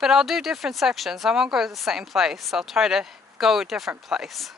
But I'll do different sections. I won't go to the same place. I'll try to go a different place.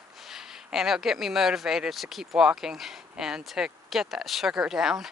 And it'll get me motivated to keep walking and to get that sugar down.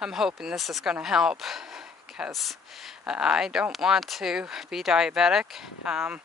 I'm hoping this is going to help because I don't want to be diabetic. Um,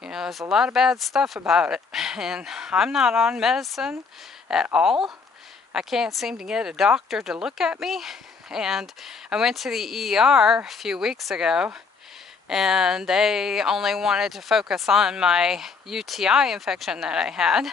you know, there's a lot of bad stuff about it. And I'm not on medicine at all. I can't seem to get a doctor to look at me. And I went to the ER a few weeks ago and they only wanted to focus on my UTI infection that I had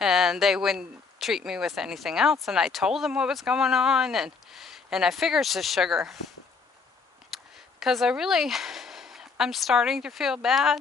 and they wouldn't treat me with anything else and I told them what was going on and and I figured it's the sugar because I really I'm starting to feel bad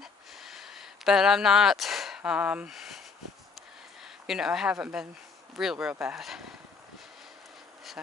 but I'm not um, you know I haven't been real real bad so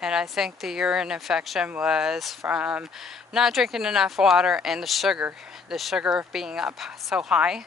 and I think the urine infection was from not drinking enough water and the sugar. The sugar being up so high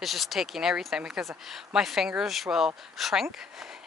is just taking everything because my fingers will shrink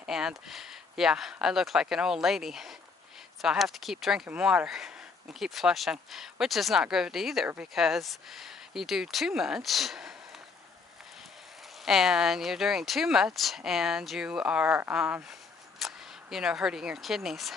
and yeah, I look like an old lady. So I have to keep drinking water and keep flushing, which is not good either because you do too much and you're doing too much and you are, um, you know, hurting your kidneys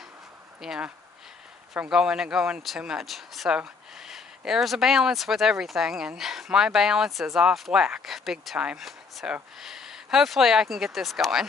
you know, from going and going too much. So there's a balance with everything, and my balance is off whack big time. So hopefully I can get this going.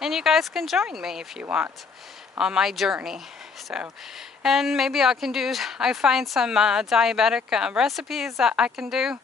And you guys can join me if you want on my journey. So, and maybe I can do, I find some uh, diabetic uh, recipes that I can do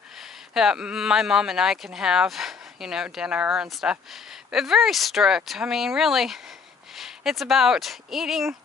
that my mom and I can have, you know, dinner and stuff. But very strict. I mean, really, it's about eating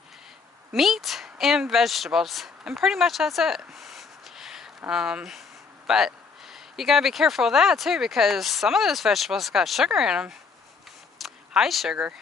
meat and vegetables. And pretty much that's it. Um, but you gotta be careful of that too because some of those vegetables got sugar in them. High sugar.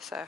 So,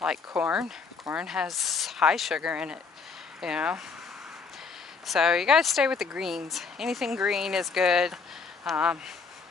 like corn. Corn has high sugar in it, you know. So you gotta stay with the greens. Anything green is good. Um,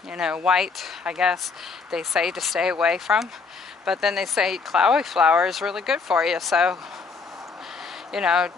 you know, white, I guess they say to stay away from. But then they say cauliflower is really good for you. So, you know,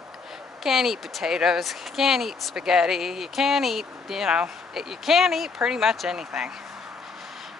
can't eat potatoes, can't eat spaghetti, you can't eat, you know, you can't eat pretty much anything.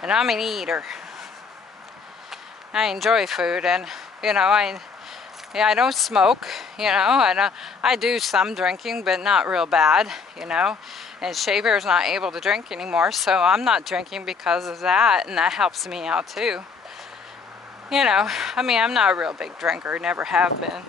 And I'm an eater. I enjoy food and, you know, I, yeah, I don't smoke, you know, I, don't, I do some drinking, but not real bad, you know and Shea Bear's not able to drink anymore, so I'm not drinking because of that, and that helps me out too. You know, I mean, I'm not a real big drinker, never have been.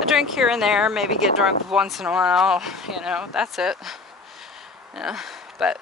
I drink here and there, maybe get drunk once in a while, you know, that's it. Yeah, but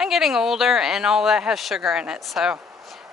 I'm getting older and all that has sugar in it, so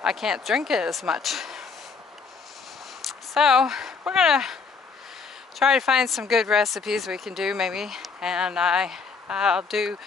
I can't drink it as much. So, we're gonna try to find some good recipes we can do maybe, and I I'll do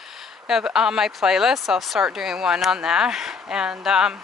on my playlist. I'll start doing one on that. And, um,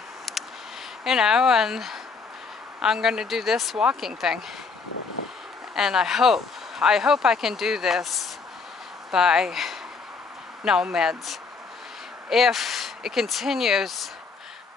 you know, and I'm going to do this walking thing. And I hope, I hope I can do this by no meds. If it continues,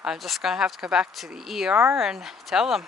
I'm just going to have to go back to the ER and tell them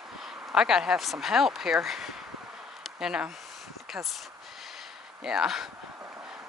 I got to have some help here. You know, because, yeah,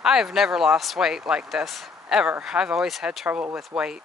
I've never lost weight like this, ever. I've always had trouble with weight.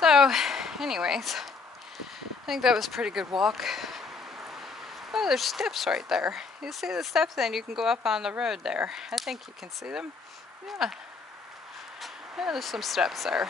So, anyways, I think that was a pretty good walk. Oh, there's steps right there. You see the steps then you can go up on the road there. I think you can see them. Yeah. Yeah, there's some steps there.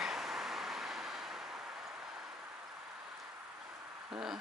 Yeah.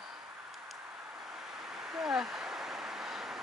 yeah.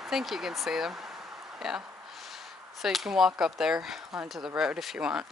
I think you can see them. Yeah. So you can walk up there onto the road if you want.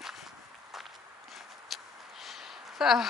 So,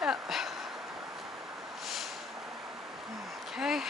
yeah. Okay.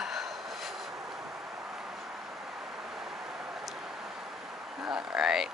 Alright.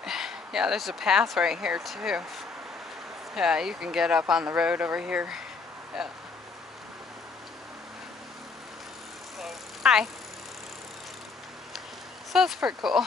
Yeah, there's a path right here too. Yeah, you can get up on the road over here. Yeah. Hi. So that's pretty cool.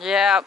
Yep.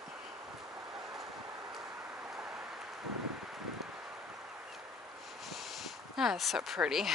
That's so pretty.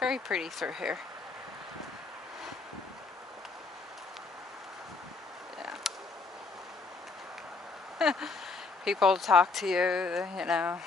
Very pretty through here. Yeah. People talk to you, you know.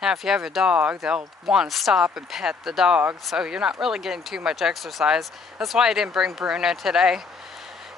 Now if you have a dog, they'll want to stop and pet the dog, so you're not really getting too much exercise. That's why I didn't bring Bruno today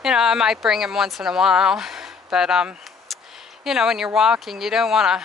you know, I might bring him once in a while, but, um, you know, when you're walking, you don't want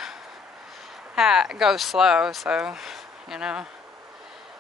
to go slow, so, you know,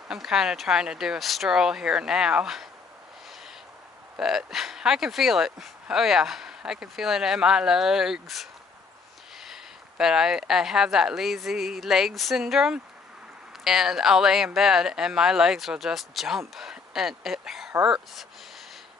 I'm kind of trying to do a stroll here now, but I can feel it. Oh yeah, I can feel it in my legs. But I, I have that lazy leg syndrome, and I'll lay in bed and my legs will just jump, and it hurts.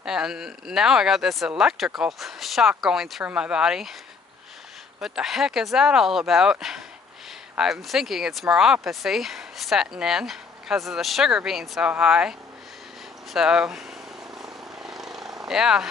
And now I got this electrical shock going through my body. What the heck is that all about? I'm thinking it's neuropathy setting in because of the sugar being so high. So, yeah,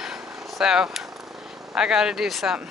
so I got to do something.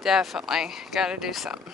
Definitely got to do something.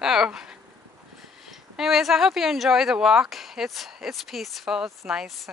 Oh. anyways, I hope you enjoy the walk. It's it's peaceful, it's nice,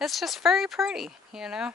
it's just very pretty, you know.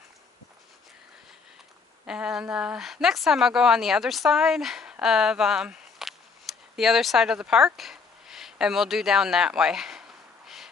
And uh, next time I'll go on the other side of um, the other side of the park and we'll do down that way.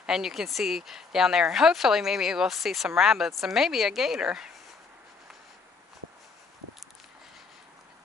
And you can see down there, hopefully maybe we'll see some rabbits and maybe a gator.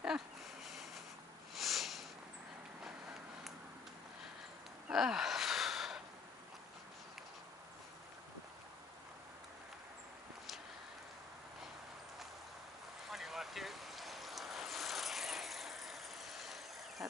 Yeah.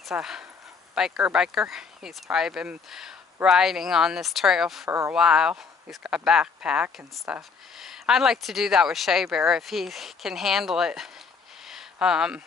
That's a biker biker. He's probably been riding on this trail for a while. He's got a backpack and stuff. I'd like to do that with Shea Bear if he can handle it. Um,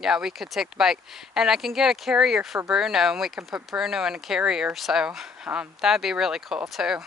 yeah, we could take the bike. And I can get a carrier for Bruno and we can put Bruno in a carrier. So um, that'd be really cool too.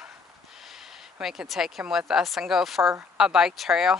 We could take him with us and go for a bike trail.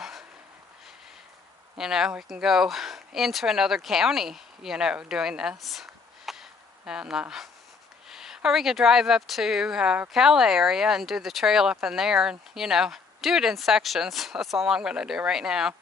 You know, we can go into another county, you know, doing this. And, uh, or we could drive up to uh, Cala area and do the trail up in there and, you know, do it in sections. That's all I'm going to do right now.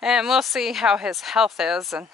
And we'll see how his health is. And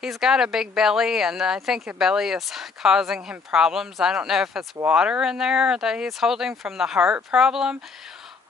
he's got a big belly and I think the belly is causing him problems. I don't know if it's water in there that he's holding from the heart problem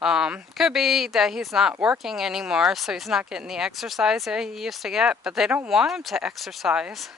um, could be that he's not working anymore, so he's not getting the exercise that he used to get, but they don't want him to exercise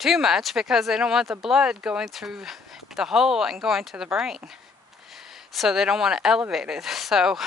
too much because they don't want the blood going through the hole and going to the brain. So they don't want to elevate it. So,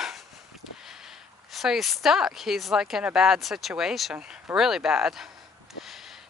so he's stuck. He's like in a bad situation, really bad.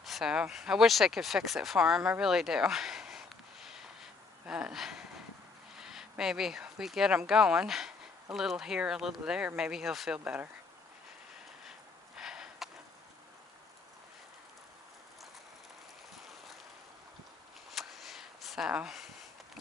So I wish they could fix it for him. I really do. But maybe we get him going a little here, a little there, maybe he'll feel better. So,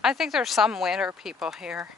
I think there's some winter people here.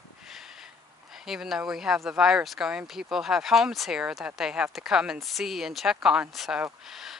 Even though we have the virus going, people have homes here that they have to come and see and check on. So,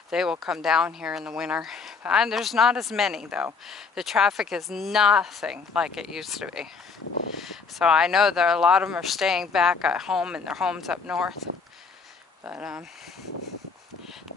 they will come down here in the winter. And there's not as many though. The traffic is nothing like it used to be. So I know that a lot of them are staying back at home in their homes up north. But um,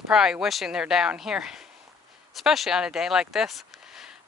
probably wishing they're down here, especially on a day like this.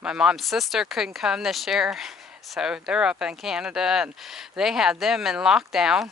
My mom's sister couldn't come this year, so they're up in Canada, and they had them in lockdown.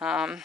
Um,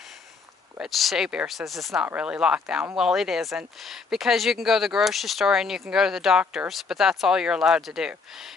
which Shea Bear says it's not really lockdown. Well, it isn't because you can go to the grocery store and you can go to the doctor's, but that's all you're allowed to do.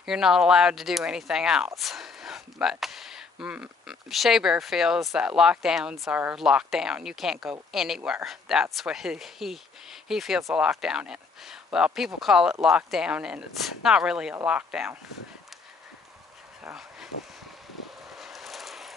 You're not allowed to do anything else. But mm, Shea Bear feels that lockdowns are lockdown. You can't go anywhere. That's what he, he, he feels a lockdown in. Well, people call it lockdown, and it's not really a lockdown. So,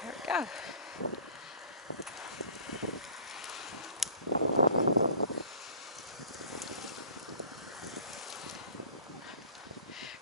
here we go.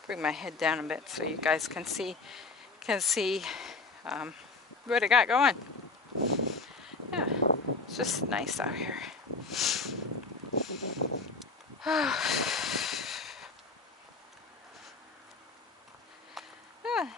bring my head down a bit so you guys can see can see um, what I got going. Yeah, it's just nice out here. Yeah,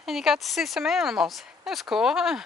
and you got to see some animals. That's cool, huh?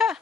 Yeah.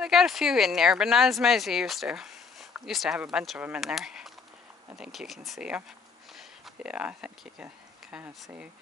They got a few in there, but not as many as they used to. Used to have a bunch of them in there. I think you can see them. Yeah, I think you can kind of see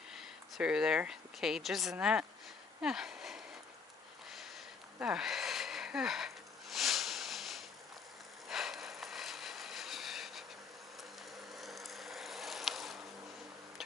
through there, the cages and that. Yeah. Oh.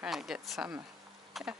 Trying to get some. Yeah.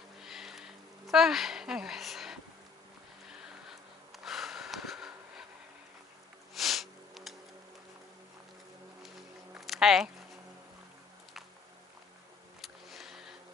So, anyways. Hey.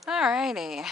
Alrighty.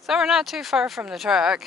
So we're not too far from the truck.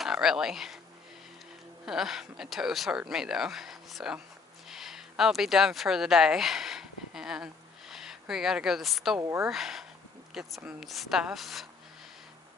Not really. Uh, my toes hurt me though. So I'll be done for the day. And we gotta go to the store, get some stuff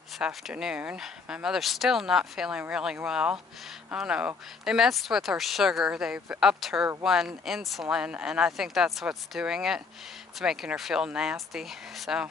this afternoon. My mother's still not feeling really well. I don't know. They messed with her sugar. They've upped her one insulin, and I think that's what's doing it. It's making her feel nasty. So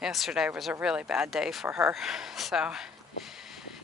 yesterday was a really bad day for her. So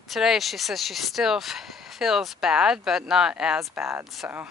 today she says she still feels bad, but not as bad. So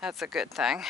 that's a good thing.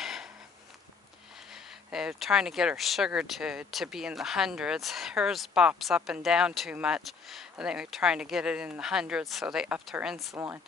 They're trying to get her sugar to, to be in the hundreds. Hers bops up and down too much. And they were trying to get it in the hundreds, so they upped her insulin.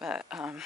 But um,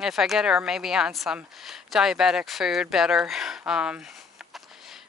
if I get her maybe on some diabetic food better, um,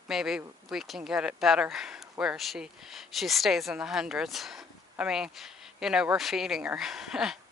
maybe we can get it better where she she stays in the hundreds. I mean, you know, we're feeding her.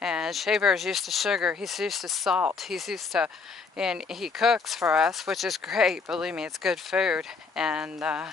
and Shea Bear's used to sugar. He's used to salt. He's used to, and he cooks for us, which is great. Believe me, it's good food. And uh,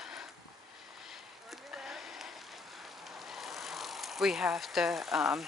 we have to, um,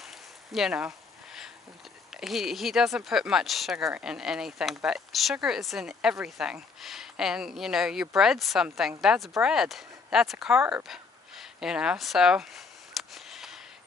you know, he, he doesn't put much sugar in anything, but sugar is in everything. And, you know, you bread something, that's bread. That's a carb, you know, so.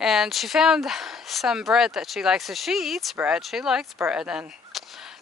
And she found some bread that she likes. So she eats bread. She likes bread. And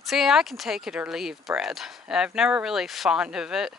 see, I can take it or leave bread. I've never really fond of it.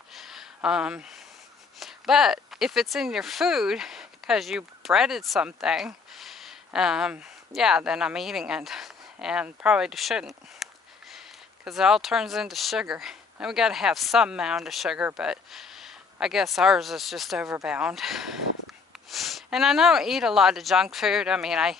Um, but if it's in your food, because you breaded something, um, yeah, then I'm eating it and probably shouldn't because it all turns into sugar. And we got to have some amount of sugar, but I guess ours is just overbound. And I don't eat a lot of junk food. I mean, I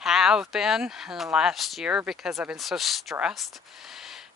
have been in the last year because I've been so stressed.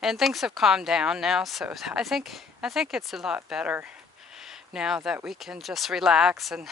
And things have calmed down now, so I think I think it's a lot better now that we can just relax and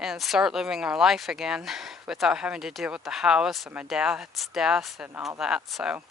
and start living our life again without having to deal with the house and my dad's death and all that. So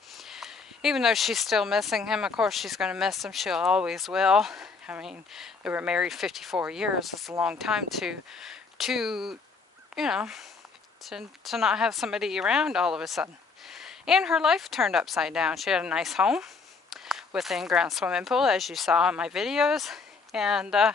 even though she's still missing him, of course she's going to miss him. She always will. I mean, they were married 54 years. That's a long time to, to, you know, to, to not have somebody around all of a sudden. And her life turned upside down. She had a nice home with in-ground swimming pool, as you saw in my videos. And, uh,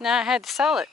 Now I had to sell it.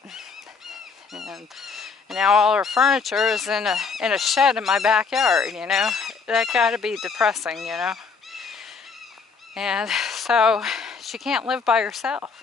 And now all her furniture is in a in a shed in my backyard, you know. That gotta be depressing, you know. And so she can't live by herself.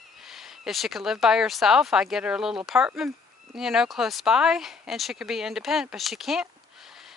If she could live by herself, I'd get her a little apartment, you know, close by, and she could be independent, but she can't.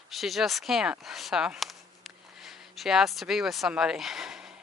She just can't. So she has to be with somebody.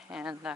And uh,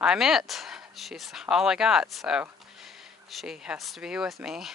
I'm it. She's all I got, so she has to be with me.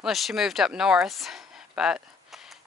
Unless she moved up north. But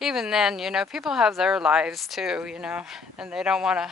even then, you know, people have their lives too, you know, and they don't want to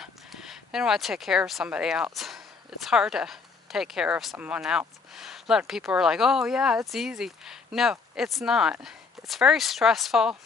they don't want to take care of somebody else. It's hard to take care of someone else. A lot of people are like, oh yeah, it's easy. No, it's not. It's very stressful.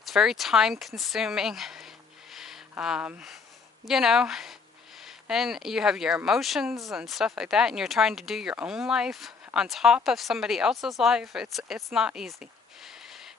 It's very time consuming. Um, you know, and you have your emotions and stuff like that, and you're trying to do your own life on top of somebody else's life. It's it's not easy.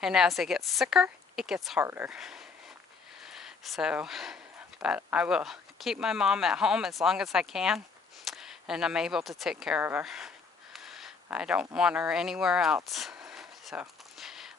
And as they get sicker, it gets harder. So, but I will keep my mom at home as long as I can, and I'm able to take care of her. I don't want her anywhere else. So,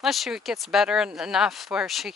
unless she gets better enough where she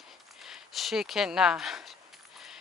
she can, uh,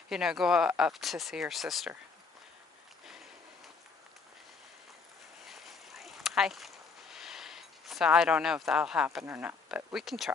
you know, go up to see her sister. Hi. So I don't know if that'll happen or not, but we can try.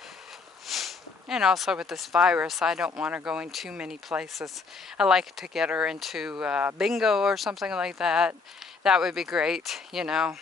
And also with this virus, I don't want her going too many places. I like to get her into uh, bingo or something like that. That would be great, you know.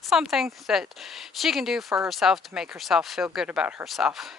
Something that she can do for herself to make herself feel good about herself.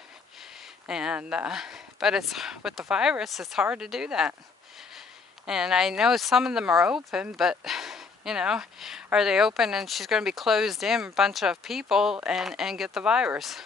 And, uh, but it's, with the virus, it's hard to do that. And I know some of them are open, but you know, are they open and she's going to be closed in a bunch of people and, and get the virus?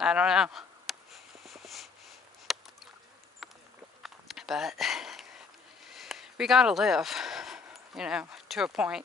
I don't know. But we got to live, you know, to a point.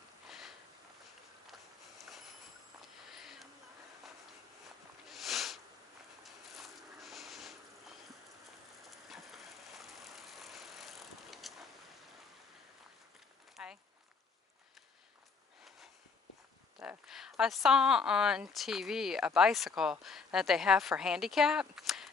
I saw on TV a bicycle that they have for handicap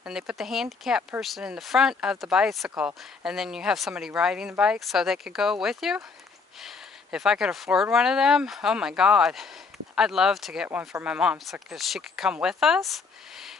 and they put the handicapped person in the front of the bicycle and then you have somebody riding the bike so they could go with you. If I could afford one of them, oh my god, I'd love to get one for my mom so cause she could come with us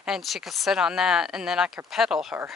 and she could sit on that and then I could pedal her.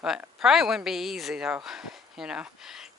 But probably wouldn't be easy though, you know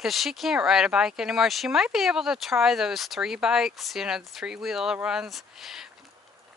because she can't ride a bike anymore. She might be able to try those three bikes, you know, the three-wheeler ones,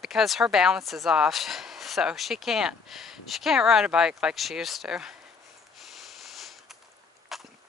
because her balance is off. So she can't, she can't ride a bike like she used to.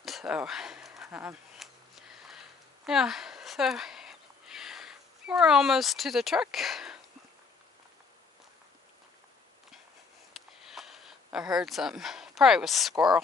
So, um, yeah, so we're almost to the truck. I heard something. Probably was squirrel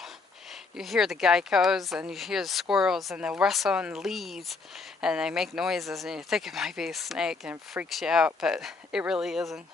you hear the geckos and you hear the squirrels and they'll rustle the leaves and they make noises and you think it might be a snake and it freaks you out, but it really isn't.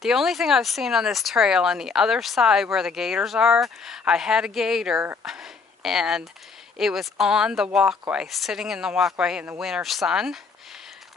The only thing I've seen on this trail on the other side where the gators are, I had a gator and it was on the walkway, sitting in the walkway in the winter sun.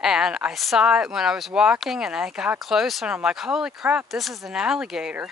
And I saw it when I was walking and I got closer and I'm like, holy crap, this is an alligator.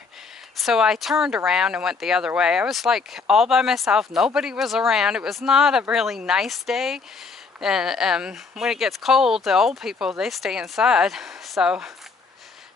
So I turned around and went the other way. I was like all by myself. Nobody was around. It was not a really nice day. And um, when it gets cold, the old people, they stay inside. So,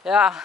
yeah.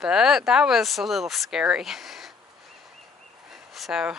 But that was a little scary. So,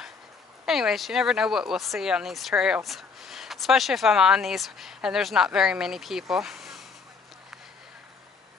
anyways, you never know what we'll see on these trails. Especially if I'm on these and there's not very many people.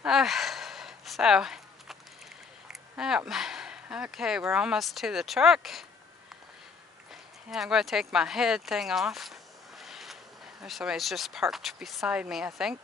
Uh, so, Okay, we're almost to the truck. Yeah, I'm going to take my head thing off. There's somebody's just parked beside me, I think.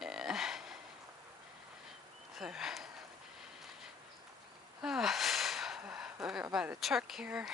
Yeah. We'll go by the truck here.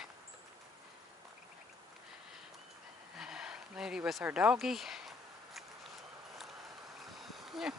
Lady with her doggy. Yeah.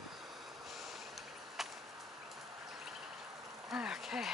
Okay.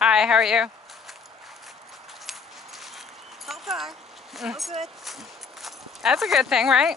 Hi, how are you? So far, so good. That's a good thing, right?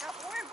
Got warm?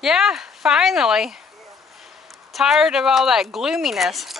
Yeah, finally. Tired of all that gloominess.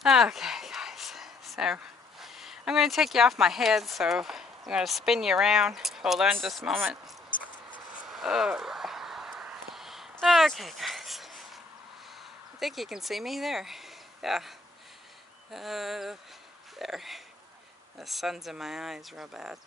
Okay, guys. So, I'm going to take you off my head, so I'm going to spin you around. Hold on just a moment. Oh, yeah. Okay, guys. I think you can see me there. Yeah. Uh, there. The sun's in my eyes real bad.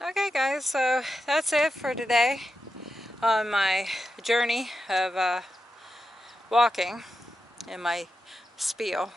Okay, guys, so that's it for today on my journey of uh, walking in my spiel.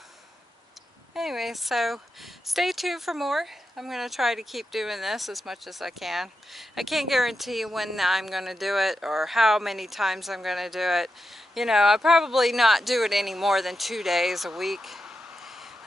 Anyway, so stay tuned for more. I'm going to try to keep doing this as much as I can. I can't guarantee when I'm going to do it or how many times I'm going to do it. You know, I'll probably not do it any more than two days a week.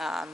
Um,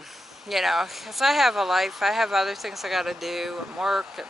you know, because I have a life. I have other things I got to do and work and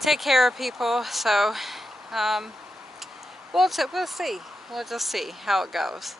take care of people. So, um, we'll, we'll see. We'll just see how it goes.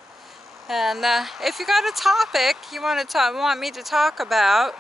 And uh, if you got a topic you want to want me to talk about,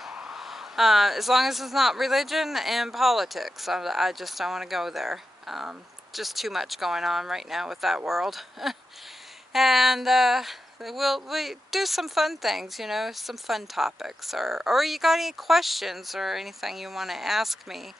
uh, as long as it's not religion and politics, I, I just don't want to go there. Um, just too much going on right now with that world. and uh, we'll we do some fun things, you know, some fun topics, or or you got any questions or anything you want to ask me.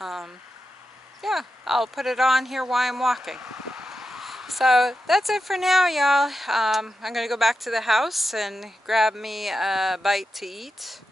Um, yeah, I'll put it on here while I'm walking. So that's it for now, y'all. Um, I'm going to go back to the house and grab me a bite to eat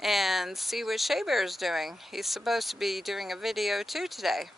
and see what Shea Bear is doing. He's supposed to be doing a video too today.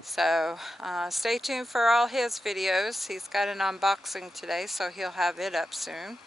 So uh, stay tuned for all his videos. He's got an unboxing today, so he'll have it up soon.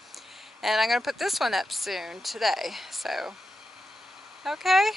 And I'm going to put this one up soon today. So, okay.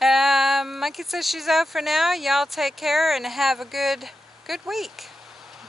Um, Monkey says she's out for now. Y'all take care and have a good, good week.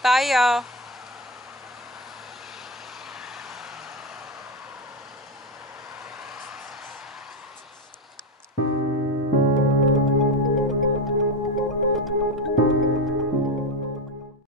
Bye, y'all.